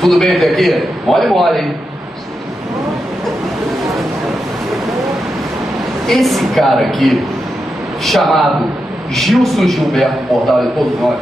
Tudo bem até aqui? Mole, mole, hein? Esse cara aqui, chamado Gilson Gilberto Portal de todos nós,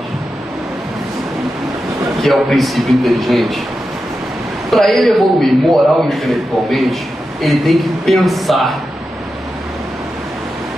que é o princípio inteligente, para ele evoluir moral e intelectualmente, ele tem que pensar,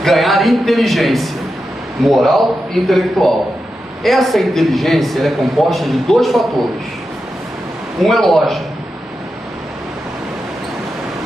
ganhar inteligência, moral e intelectual. Essa inteligência é composta de dois fatores. Um é lógico.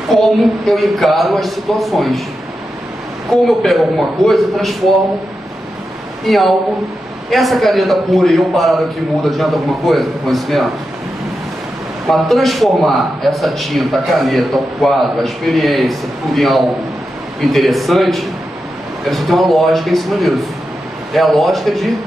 Como eu encaro as situações. Como eu pego alguma coisa e transformo em algo. Essa caneta pura e eu parado aqui muda, adianta alguma coisa? Conhecimento? Mas transformar essa tinta, a caneta, o quadro, a experiência, tudo em algo interessante, você tem uma lógica em cima disso. É a lógica de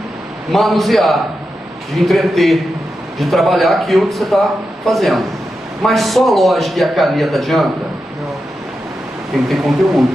manusear, de entreter, de trabalhar aquilo que você está fazendo. Mas só a lógica e a caneta adianta? Não. Tem que ter conteúdo.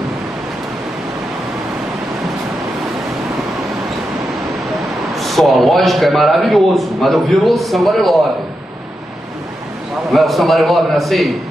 Só a lógica é maravilhoso, mas eu viro somebody love. Não é o love, não é assim?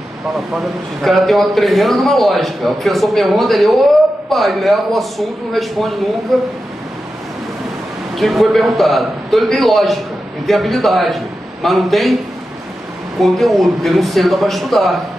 O cara tem uma tremenda numa lógica. O professor pergunta, ele, opa, ele leva o assunto, não responde nunca o que foi perguntado. Então ele tem lógica, ele tem habilidade, mas não tem conteúdo, porque ele não senta para estudar,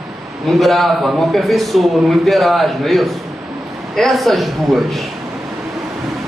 não grava, não aperfeiçoa, não interage, não é isso? Essas duas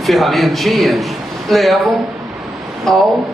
ferramentinhas levam ao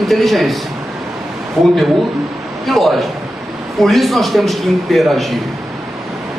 inteligência, conteúdo e lógica. Por isso nós temos que interagir.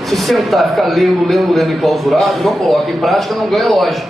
Se sentar e ficar lendo, lendo, lendo enclausurado, não coloca em prática, não ganha lógica.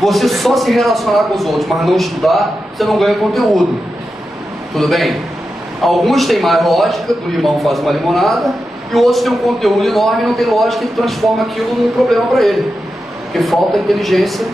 Você só se relacionar com os outros, mas não estudar, você não ganha conteúdo. Tudo bem? Alguns têm mais lógica, do limão faz uma limonada, e outros têm um conteúdo enorme e não tem lógica e transforma aquilo num problema para ele. Porque falta inteligência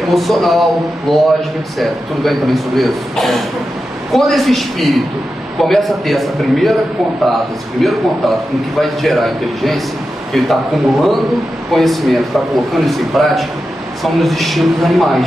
emocional, lógica, etc. Tudo bem também sobre isso? Quando esse espírito começa a ter essa primeira contato, esse primeiro contato com o que vai gerar inteligência, que ele está acumulando conhecimento, está colocando isso em prática, são nos instintos animais.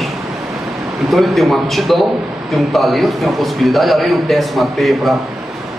Então ele tem uma aptidão, tem um talento, tem uma possibilidade, além não tece uma teia para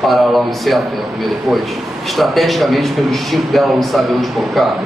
parar lá um inseto e comer depois, estrategicamente pelo instinto dela não sabe onde colocar.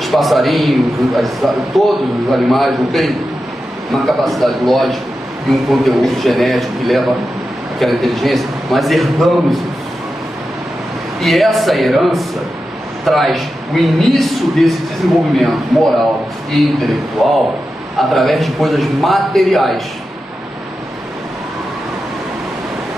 Os passarinhos, as- todos os animais não têm uma capacidade lógica e um conteúdo genético que leva aquela inteligência, nós herdamos isso. E essa herança traz o início desse desenvolvimento moral e intelectual através de coisas materiais.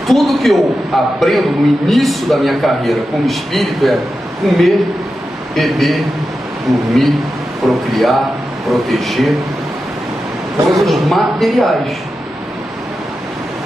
Tudo que eu aprendo no início da minha carreira como espírito é comer, beber, dormir, procriar, proteger, coisas materiais.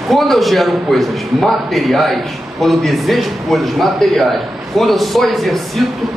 Quando eu gero coisas materiais, quando eu desejo coisas materiais, quando eu só exercito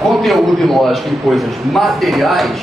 conteúdo e lógica em coisas materiais,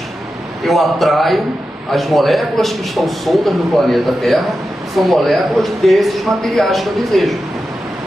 eu atraio as moléculas que estão soltas no planeta Terra, são moléculas desses materiais que eu desejo,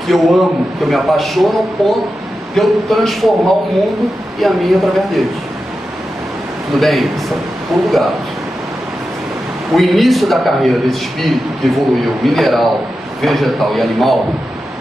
que eu amo, que eu me apaixono ao ponto de eu transformar o mundo e a minha através deles. Tudo bem? São tudo gatos. O início da carreira desse espírito que evoluiu mineral, vegetal e animal,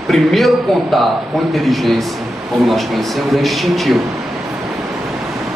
primeiro contato com inteligência, como nós conhecemos, é instintivo.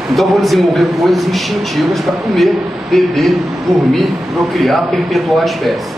Então vou desenvolver coisas instintivas para comer, beber, dormir, procriar, perpetuar a espécie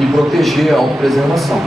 e proteger a autopreservação.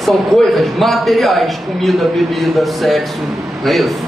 São coisas materiais, comida, bebida, sexo, não é isso?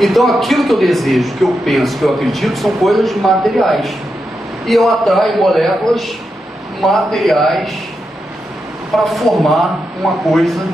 Então aquilo que eu desejo, que eu penso, que eu acredito, são coisas materiais e eu atraio moléculas materiais para formar uma coisa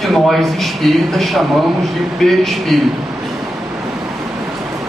que nós espíritas chamamos de perispírito.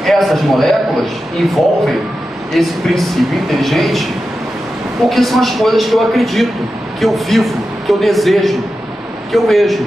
Essas moléculas envolvem esse princípio inteligente porque são as coisas que eu acredito, que eu vivo, que eu desejo, que eu vejo,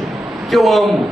que eu amo.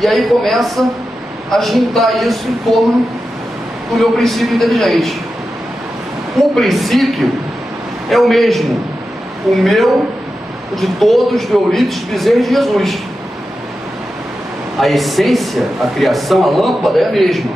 E aí começa a juntar isso em torno do meu princípio inteligente. O princípio é o mesmo, o meu, o de todos, do Eurípides, Bezerra de Jesus. A essência, a criação, a lâmpada é a mesma.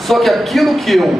Só que aquilo que eu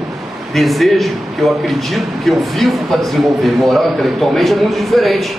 desejo, que eu acredito, que eu vivo para desenvolver moral intelectualmente é muito diferente.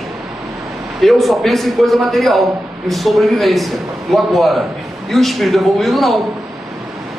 Eu só penso em coisa material, em sobrevivência, no agora. E o espírito evoluído não.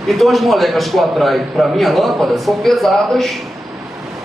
Então as moléculas que eu atraio para a minha lâmpada são pesadas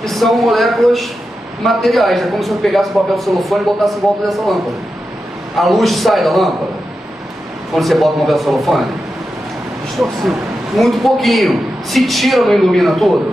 e são moléculas materiais. É como se eu pegasse o papel celofane e botasse em volta dessa lâmpada. A luz sai da lâmpada quando você bota o papel celofane? Distorcido. Muito pouquinho. Se tira, não ilumina tudo.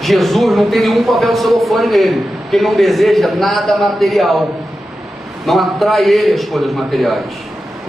Jesus não tem nenhum papel celofane nele, porque ele não deseja nada material. Não atrai ele as coisas materiais.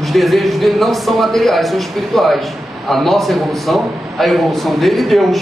Os desejos dele não são materiais, são espirituais. A nossa evolução, a evolução dele, Deus.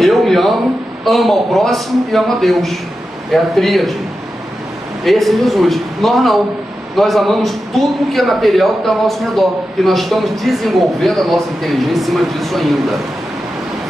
Eu me amo, amo ao próximo e amo a Deus. É a tríade. Esse é Jesus. Nós não. Nós amamos tudo que é material que está ao nosso redor. E nós estamos desenvolvendo a nossa inteligência em cima disso ainda.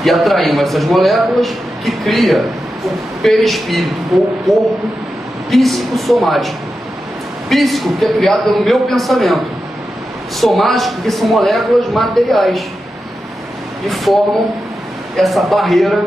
E atraímos essas moléculas que cria o perispírito, ou o corpo psicossomático. Psico, que é criado pelo meu pensamento. Somático, que são moléculas materiais. E formam essa barreira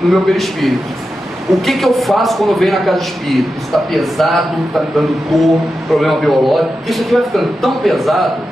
no meu perispírito. O que, que eu faço quando venho na casa espírita? Isso está pesado, está me dando dor, problema biológico. Isso aqui vai ficando tão pesado,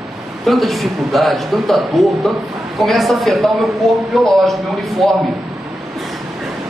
tanta dificuldade, tanta dor, tanto... começa a afetar o meu corpo biológico, meu uniforme.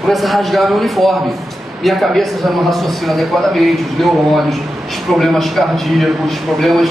Começa a rasgar meu uniforme. Minha cabeça já não raciocina adequadamente, os neurônios, os problemas cardíacos, os problemas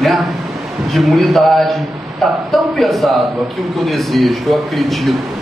né, de imunidade. Está tão pesado aquilo que eu desejo, que eu acredito,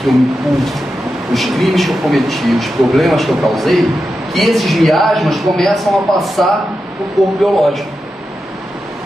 que eu me culpo, os crimes que eu cometi, os problemas que eu causei, que esses miasmas começam a passar no corpo biológico.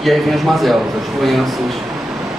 E aí vem as mazelas, as doenças,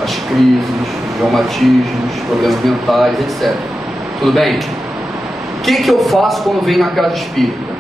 as crises, os reumatismos, problemas mentais, etc. Tudo bem? O que, que eu faço quando venho na casa espírita?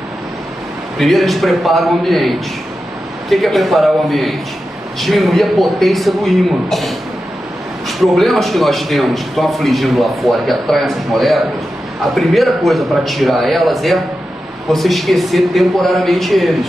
Primeiro a gente prepara o ambiente. O que, que é preparar o ambiente? Diminuir a potência do ímã. Os problemas que nós temos, que estão afligindo lá fora, que atraem essas moléculas, a primeira coisa para tirar elas é você esquecer temporariamente eles.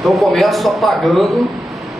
Então eu começo apagando,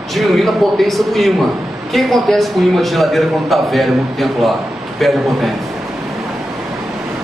diminuindo a potência do ímã. O que acontece com o ímã de geladeira quando está velho, muito tempo lá? Que perde a potência.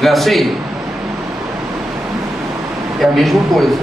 Não é assim? É a mesma coisa.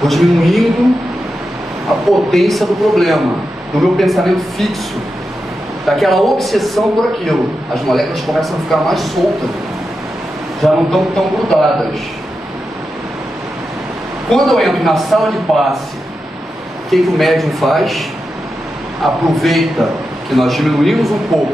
Vou diminuindo a potência do problema, do meu pensamento fixo, daquela obsessão por aquilo. As moléculas começam a ficar mais soltas já não estão tão grudadas. Quando eu entro na sala de passe, o que, que o médium faz? Aproveita que nós diminuímos um pouco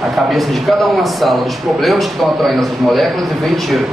a cabeça de cada um na sala dos problemas que estão atraindo essas moléculas e vem tira.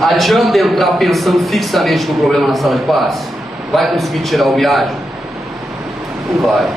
Adianta entrar pensando fixamente no problema na sala de passe? Vai conseguir tirar o miágio? Não vai.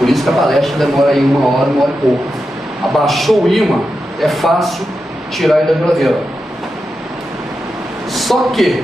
Por isso que a palestra demora aí uma hora, uma hora e pouco. Abaixou o imã, é fácil tirar ele da geladeira. Só que,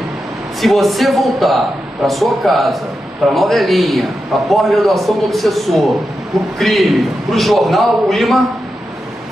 se você voltar para sua casa, para a novelinha, para a pós-graduação do obsessor, para o crime, para o jornal, o imã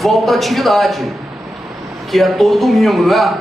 volta à atividade, que é todo domingo, não é?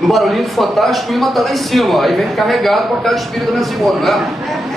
No barulhinho Fantástico, o imã está lá em cima, aí vem carregado com a cara espírita na segunda, não é?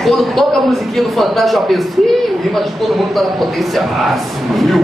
Quando toca a musiquinha do Fantástico, já pensa, Ih, o imã de todo mundo está na potência máxima, viu?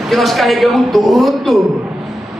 Porque nós carregamos tudo,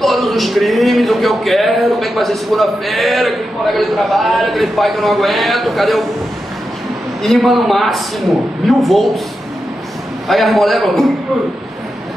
todos os crimes, o que eu quero, como é que vai ser segunda-feira, aquele colega de trabalho, aquele pai que eu não aguento, cadê o imã no máximo, mil volts. Aí as moléculas,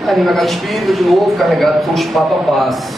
aí vem a espírita de novo, carregado, são os papapasse.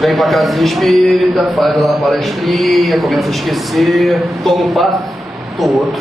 Vem pra casinha espírita, faz lá a palestrinha, começa a esquecer, toma um passo, outro,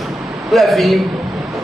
levinho,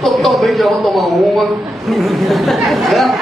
totalmente já vou tomar uma. né?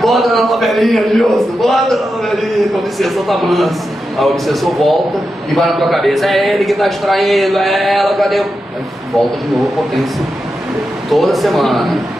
Bota na novelinha, Gilson, bota na novelinha, que a obsessão tá mansa. A obsessão volta e vai na tua cabeça, é ele que está distraindo, é ela, cadê? Aí volta de novo a potência. Toda semana.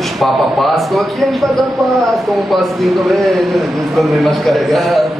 Os papapás estão aqui, a gente vai dando passo, toma um passinho também, né? ficando meio mais carregado.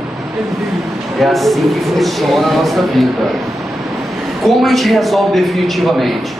É assim que funciona a nossa vida. Como a gente resolve definitivamente?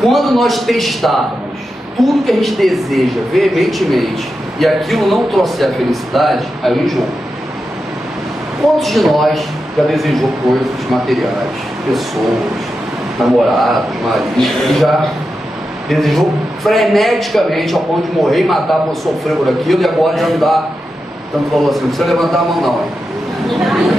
Quando nós testarmos tudo que a gente deseja veementemente e aquilo não trouxer a felicidade, aí eu enjoo. Quantos de nós já desejou coisas materiais, pessoas, namorados, maridos, e já desejou freneticamente ao ponto de morrer e matar por sofrer por aquilo e agora já não dá tanto valor assim. Não precisa levantar a mão não, hein?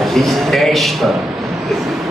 A gente testa,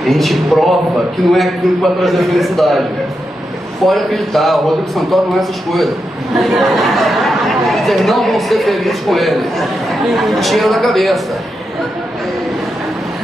a gente prova que não é aquilo que vai trazer a felicidade. Pode acreditar, o Rodrigo Santoro não é essas coisas. Vocês não vão ser felizes com ele. Tira da cabeça.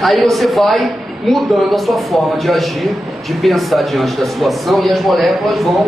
Aí você vai mudando a sua forma de agir, de pensar diante da situação e as moléculas vão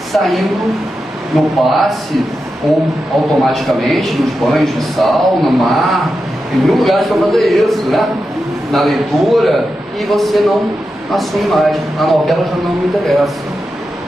saindo no passe ou automaticamente nos banhos de sal, no mar. Tem mil lugares para fazer isso, né? Na leitura e você não assume mais. A novela já não me interessa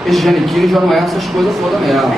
esse Janiquinho já não é essas coisas todas mesmo.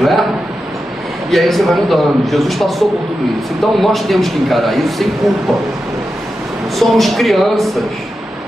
Não é? E aí você vai mudando. Jesus passou por tudo isso. Então nós temos que encarar isso sem culpa. Somos crianças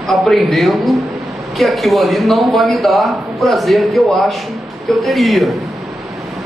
aprendendo que aquilo ali não vai me dar o prazer que eu acho que eu teria.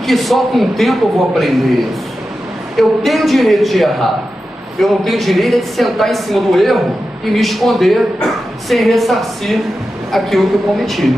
Que só com o tempo eu vou aprender isso. Eu tenho direito de errar. Eu não tenho direito de sentar em cima do erro e me esconder sem ressarcir aquilo que eu cometi.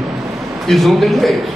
Isso não tem direito.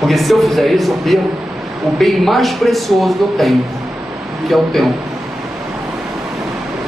Porque se eu fizer isso, eu perco o bem mais precioso que eu tenho, que é o tempo.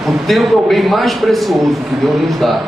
O tempo é o bem mais precioso que Deus nos dá.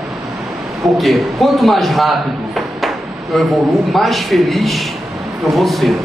Porque quanto mais rápido eu evoluo, mais feliz eu vou ser.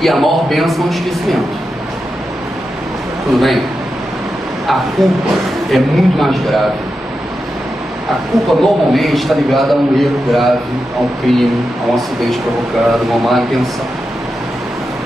E a maior bênção é o esquecimento. Tudo bem? A culpa é muito mais grave a culpa normalmente está ligada a um erro grave, a um crime, a um acidente provocado, uma má intenção.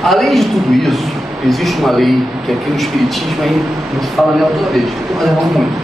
Além de tudo isso, existe uma lei que aqui no Espiritismo a gente fala nela toda vez, que nós levamos muito,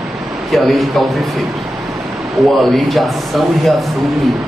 que é a lei de causa e efeito, ou a lei de ação e reação do mundo.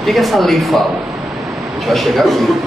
O que, que essa lei fala? A gente vai chegar aqui.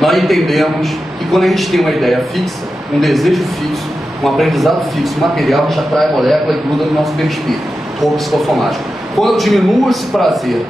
Nós entendemos que quando a gente tem uma ideia fixa, um desejo fixo, um aprendizado fixo, material, a gente atrai molécula e gruda no nosso perispírito ou psicossomático. Quando eu diminuo esse prazer,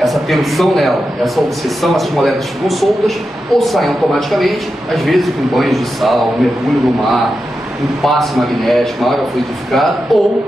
essa tensão nela, essa obsessão, essas moléculas ficam soltas ou saem automaticamente, às vezes com banhos de sal, um mergulho no mar, um passe magnético, uma água fluidificada, ou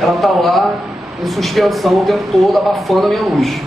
ela está lá em suspensão o tempo todo, abafando a minha luz.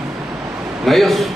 Não é isso?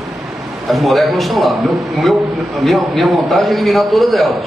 As moléculas estão lá. Meu, meu, minha, minha vontade é eliminar todas elas.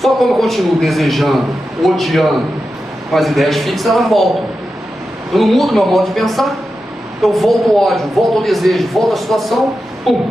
Só como eu continuo desejando, odiando, com as ideias fixas, elas voltam. Eu não mudo meu modo de pensar. Eu volto ao ódio, volto ao desejo, volto à situação, pum.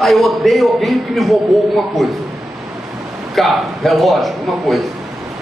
Aí eu odeio alguém que me roubou alguma coisa. Carro, relógio, alguma coisa.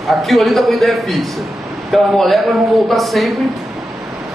Aquilo ali está com ideia fixa. Então as moléculas vão voltar sempre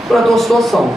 para a tua situação.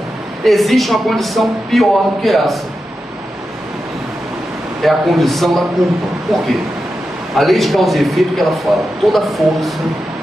Existe uma condição pior do que essa. É a condição da culpa. Por quê? A lei de causa e efeito que ela fala, toda força,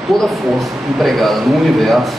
toda força empregada no universo,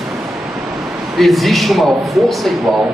existe uma força igual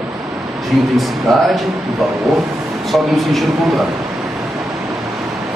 de intensidade e valor, só que no sentido contrário.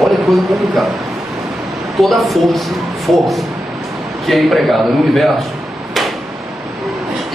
Olha que coisa complicada. Toda força, força que é empregada no universo,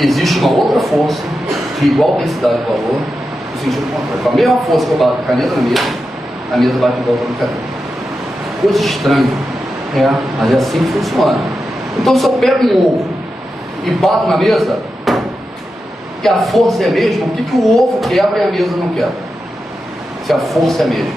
existe uma outra força de igual intensidade e valor no sentido contrário. Com a mesma força que eu bato a caneta na mesa, a mesa bate de volta no caneta. Coisa estranha. É, mas é assim que funciona. Então se eu pego um ovo e bato na mesa, e a força é a mesma, o que, que o ovo quebra e a mesa não quebra? Se a força é a mesma.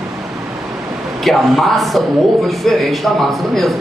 Que a massa do ovo é diferente da massa da mesa.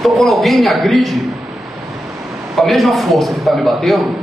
Então quando alguém me agride, com a mesma força que está me batendo,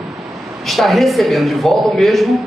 está recebendo de volta o mesmo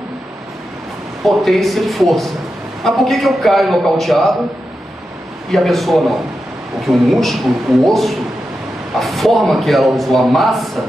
potência de força. Mas por que, que eu caio nocauteado e a pessoa não? Porque o músculo, o osso, a forma que ela usou, a massa,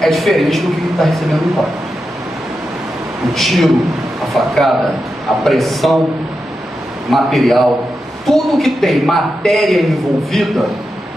é diferente do que está recebendo o impacto. O tiro, a facada, a pressão material, tudo que tem matéria envolvida,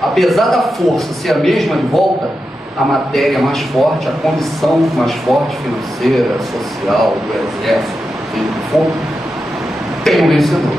apesar da força ser a mesma de volta, a matéria mais forte, a condição mais forte financeira, social, do exército, seja o que for, tem um vencedor,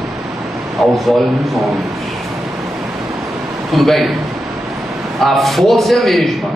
aos olhos dos homens. Tudo bem? A força é a mesma,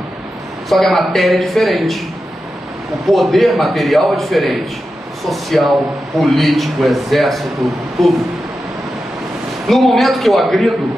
só que a matéria é diferente. O poder material é diferente. Social, político, exército, tudo. No momento que eu agrido,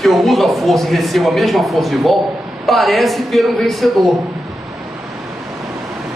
que eu uso a força e recebo a mesma força de volta, parece ter um vencedor.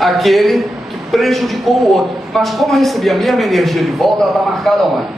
Aquele que prejudicou o outro. Mas como eu recebi a mesma energia de volta, ela está marcada onde?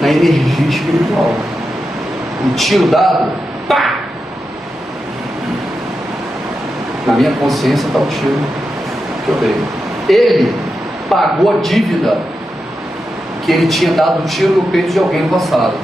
Na energia espiritual. O tiro dado, pá! Na minha consciência está o tiro que eu dei. Ele pagou a dívida que ele tinha dado um tiro no peito de alguém no passado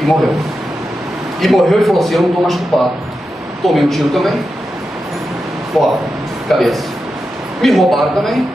e morreu. E morreu e falou assim: Eu não estou mais culpado. Tomei um tiro também. Ó, cabeça. Me roubaram também.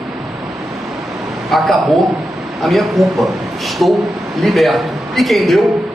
Acabou a minha culpa. Estou liberto. E quem deu,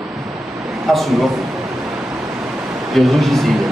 assumiu a culpa. Jesus dizia: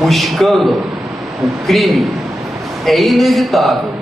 o escândalo, o crime é inevitável,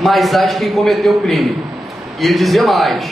mas há de quem cometeu o crime. E ele dizia mais: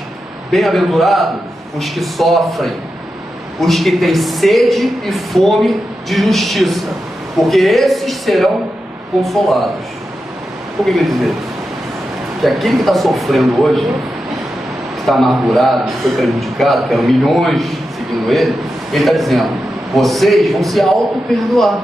bem-aventurado os que sofrem os que têm sede e fome de justiça, porque esses serão consolados. Por que ele diz? Que aquele que está sofrendo hoje, que está amargurado, que foi prejudicado, que eram milhões seguindo ele, ele está dizendo: vocês vão se auto-perdoar.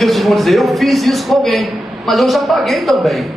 Porque vocês vão dizer: eu fiz isso com alguém, mas eu já paguei também.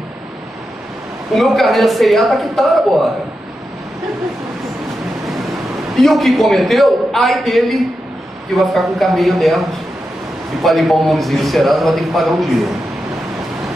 O meu carneiro CIA está quitado agora. E o que cometeu, ai dele, que vai ficar com o carrinho aberto. E para limpar o nomezinho do Serasa vai ter que pagar um dia.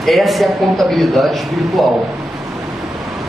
Essa é a contabilidade espiritual.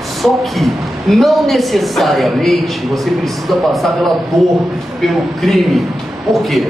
Só que não necessariamente você precisa passar pela dor, pelo crime. Por quê?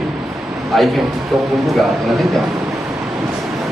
Aí vem que é o pulo do gato, não é tempo.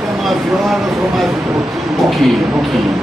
Até nove horas ou mais um pouquinho. Um pouquinho, um pouquinho.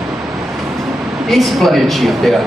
Esse planetinha Terra,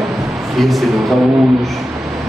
que recebeu os alunos,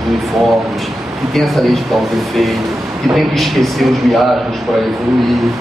uniformes, que tem essa lei de causa e efeito, que tem que esquecer os miasmas para evoluir.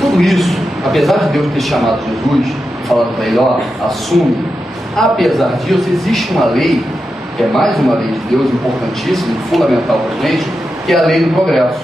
Tudo isso, apesar de Deus ter chamado Jesus falado para ele, ó, assume, apesar disso, existe uma lei, que é mais uma lei de Deus, importantíssima, fundamental para a gente, que é a lei do progresso.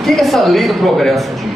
O que, que essa lei do progresso diz?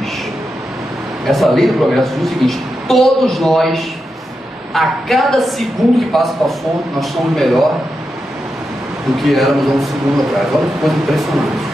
Essa lei do progresso diz o seguinte: todos nós, a cada segundo que passa passou, nós somos melhor do que éramos há um segundo atrás. Olha que coisa impressionante.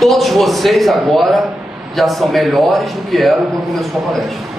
Todos vocês agora já são melhores do que eram quando começou a palestra.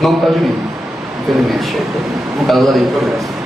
Não por causa de mim, infelizmente, por causa da lei do progresso.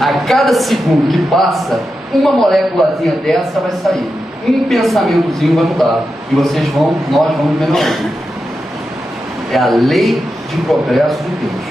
A cada segundo que passa, uma moléculazinha dessa vai sair. Um pensamentozinho vai mudar. E vocês vão, nós vamos melhorando. É a lei de progresso de Deus.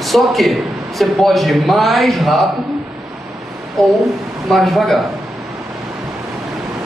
Só que você pode ir mais rápido ou mais devagar.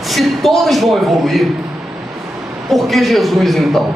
Se todos vão evoluir, por que Jesus então?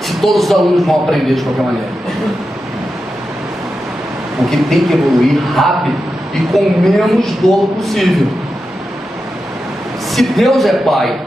Se todos os alunos vão aprender de qualquer maneira. Porque tem que evoluir rápido e com menos dor possível. Se Deus é pai,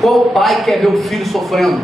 qual pai quer ver o filho sofrendo?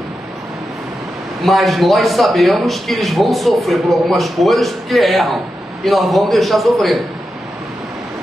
Mas nós sabemos que eles vão sofrer por algumas coisas porque erram. E nós vamos deixar sofrer.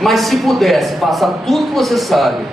Mas se pudesse passar tudo que você sabe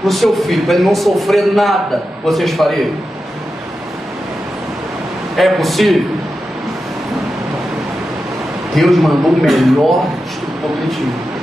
para o seu filho, para ele não sofrer nada, vocês fariam? É possível? Deus mandou o melhor ele tinha.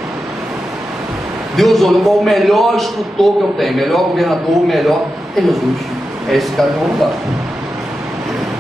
Deus olhou qual o melhor instrutor que eu tenho, melhor governador, o melhor é Jesus. É esse cara que eu vou mudar.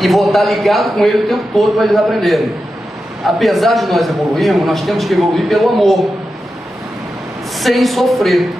E vou estar ligado com ele o tempo todo para eles aprenderem. Apesar de nós evoluirmos, nós temos que evoluir pelo amor, sem sofrer.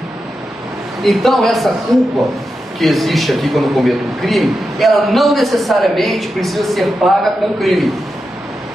Então, essa culpa que existe aqui quando eu cometo um crime, ela não necessariamente precisa ser paga com crime.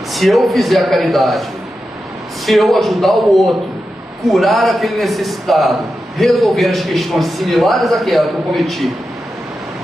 Se eu fizer a caridade, se eu ajudar o outro, curar aquele necessitado, resolver as questões similares àquela que eu cometi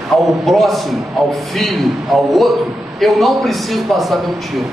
ao próximo, ao filho, ao outro, eu não preciso passar pelo tiro.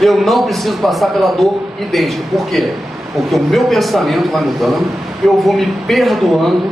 Eu não preciso passar pela dor idêntica. Por quê? Porque o meu pensamento vai mudando, eu vou me perdoando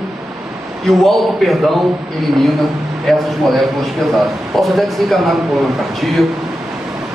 e o auto-perdão elimina essas moléculas pesadas. Posso até desencarnar com um problema cardíaco,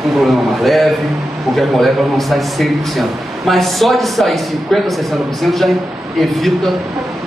com um problema mais leve, porque as moléculas não saem 100%. Mas só de sair 50%, 60% já evita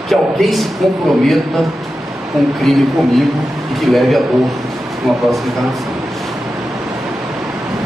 que alguém se comprometa com um crime comigo e que leve a dor numa próxima encarnação.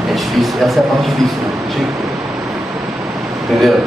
É difícil, essa é a parte difícil, né? Entendeu?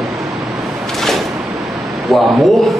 O amor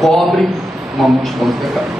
cobre uma multidão de pecados.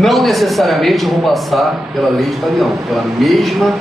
Não necessariamente eu vou passar pela lei de Talião, pela mesma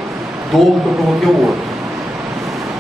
dor que eu provoquei o outro.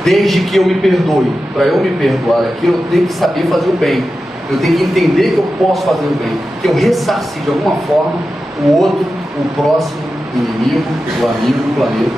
Desde que eu me perdoe, para eu me perdoar aquilo, eu tenho que saber fazer o bem. Eu tenho que entender que eu posso fazer o bem, que eu ressarci de alguma forma o outro, o próximo, o inimigo, o amigo, o planeta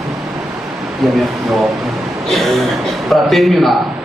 e a minha obra. Para terminar,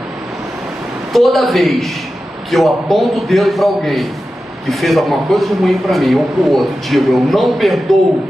toda vez que eu aponto o dedo para alguém que fez alguma coisa ruim para mim ou para o outro, digo, eu não perdoo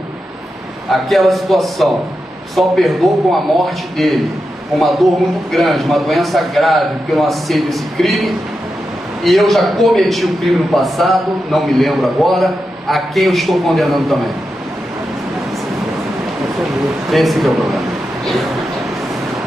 aquela situação, só perdoo com a morte dele, uma dor muito grande, uma doença grave, porque eu não aceito esse crime, e eu já cometi o crime no passado, não me lembro agora, a quem eu estou condenando também. Esse é o problema.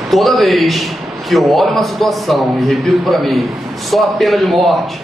Toda vez que eu olho uma situação e repito para mim, só a pena de morte,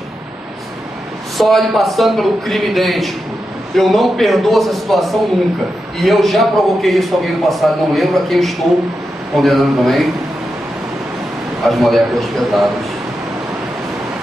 só ele passando pelo crime idêntico, eu não perdoo essa situação nunca. E eu já provoquei isso alguém no passado, não lembro a quem eu estou condenando também as moléculas pesadas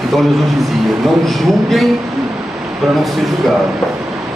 então Jesus dizia: não julguem para não ser julgado.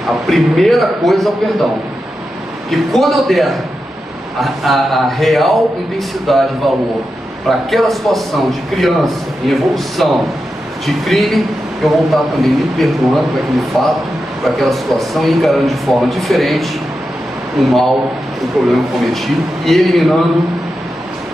A primeira coisa é o perdão. Que quando eu der a, a, a real intensidade e valor para aquela situação de criança em evolução, de crime, eu vou estar também me perdoando para aquele fato, para aquela situação e encarando de forma diferente o mal, o problema cometido e eliminando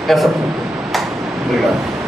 essa culpa. Obrigado.